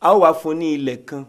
a ó wá fún ní ilẹ̀ kan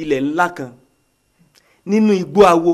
ilẹ̀ ńlá kan nínú igbó awo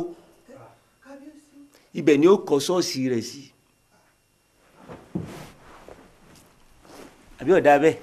ibẹ̀ ni ó kọ́ ṣọ́ọ̀ṣì rẹ̀ sí àbí ọ̀dà bẹ́ẹ̀.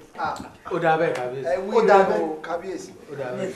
ó dáa bẹ́ẹ̀ kábíyèsí. ó dáa bẹ́ẹ̀ kábíyèsí. ó dáa bẹ́ẹ̀.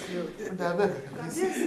ó dáa bẹ́ẹ̀ kábíyèsí.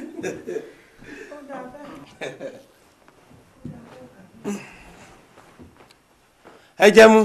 ẹ jẹ́ mú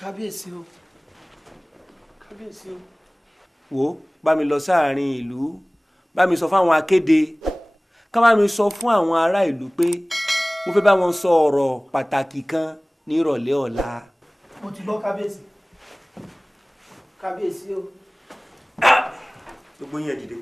kábíyèsí o kábíyèsí o. wò bá mi lọ sáàrin ìlú bá mi sọ fáwọn akéde ká bá mi sọ fún àwọn ará ìlú pé mo fẹ́ bá wọn sọ ọ̀rọ̀ pàtàkì kan ní ìrọ̀lẹ́ ọ̀la. mo ti gbọ́ kábíyèsí kábíyèsí o. gbogbo yín ẹ dìde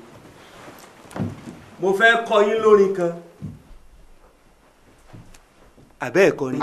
mo fẹ́ kọ́ yín lórin kan àbẹ́ ẹ̀ kọrin.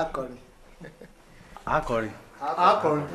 akọrin. akọrin. akọrin.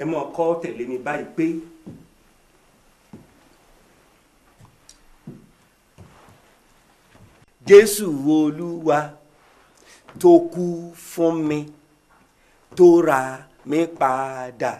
Ẹ mọ̀ kọ́ tẹ̀lé mi báyìí pé jésù olúwa tó kú fún mi tó ra mi padà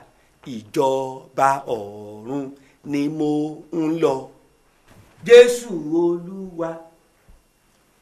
ìjọba ọ̀run ni mo ń lọ. Jésù olúwa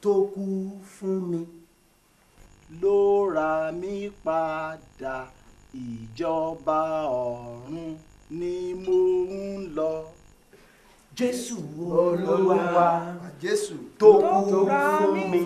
tó kú fún mi ló ra mí padà. Ìjọba ọ̀run ni mo ń lọ. jésù olúwa jésù tó kú fún mi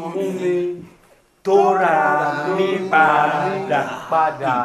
tó ra mi padà.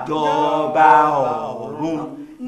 ìjọba ọ̀run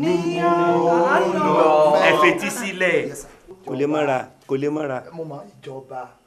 ni mo ń lọ. ẹ fetí sílẹ̀. Kò lè mọ́ra kò lè mọ́ra.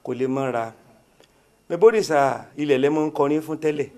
Kò lè mọ́ra mẹbọdìsà ilẹ̀ lẹ́mọ̀ ń kọrin fún tẹ́lẹ̀.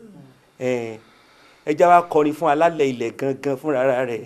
Ẹja wa kọrin fún alálẹ̀ ilẹ̀ gangan fúnra rẹ̀.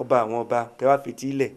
Ọba àwọn ọba kẹ wá fetí ilẹ̀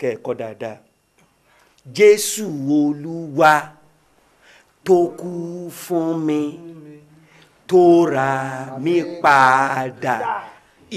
kẹ ẹ kọ́ dáadáa. Jésù olúwa tó kú fún mi tó ra mi padà.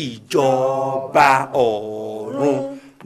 Ìjọba ọ̀run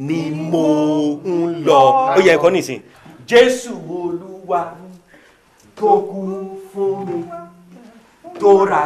ni mo ń lọ. Ó yẹ ẹ̀kọ́ nìsín jésù olúwa tó kú fún mi tó ra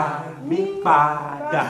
mi padà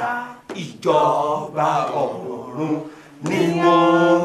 ìjọba ọ̀run ni mo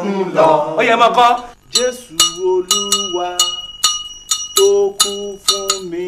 ń lọ. ó yẹ mọ́ kọ́. jésù olúwa tó kú fún mi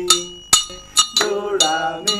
ló ra mí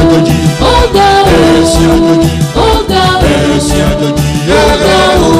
àjòjì ó ga o. Ẹ̀sìn àjòjì oga, ga o. Ẹ̀sìn àjòjì oga. o.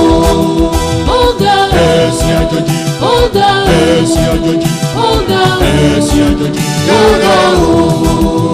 Ó o. Ẹ̀sìn àjòjì ó o. Ẹ̀sìn àjòjì ó o. Ẹ̀sìn àjòjì ó o.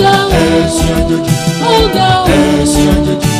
oh não, oh não.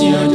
Senhor.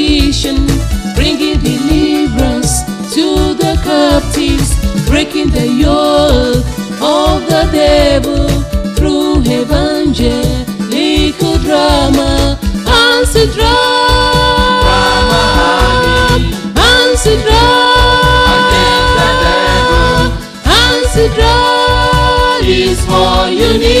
Hallelujah.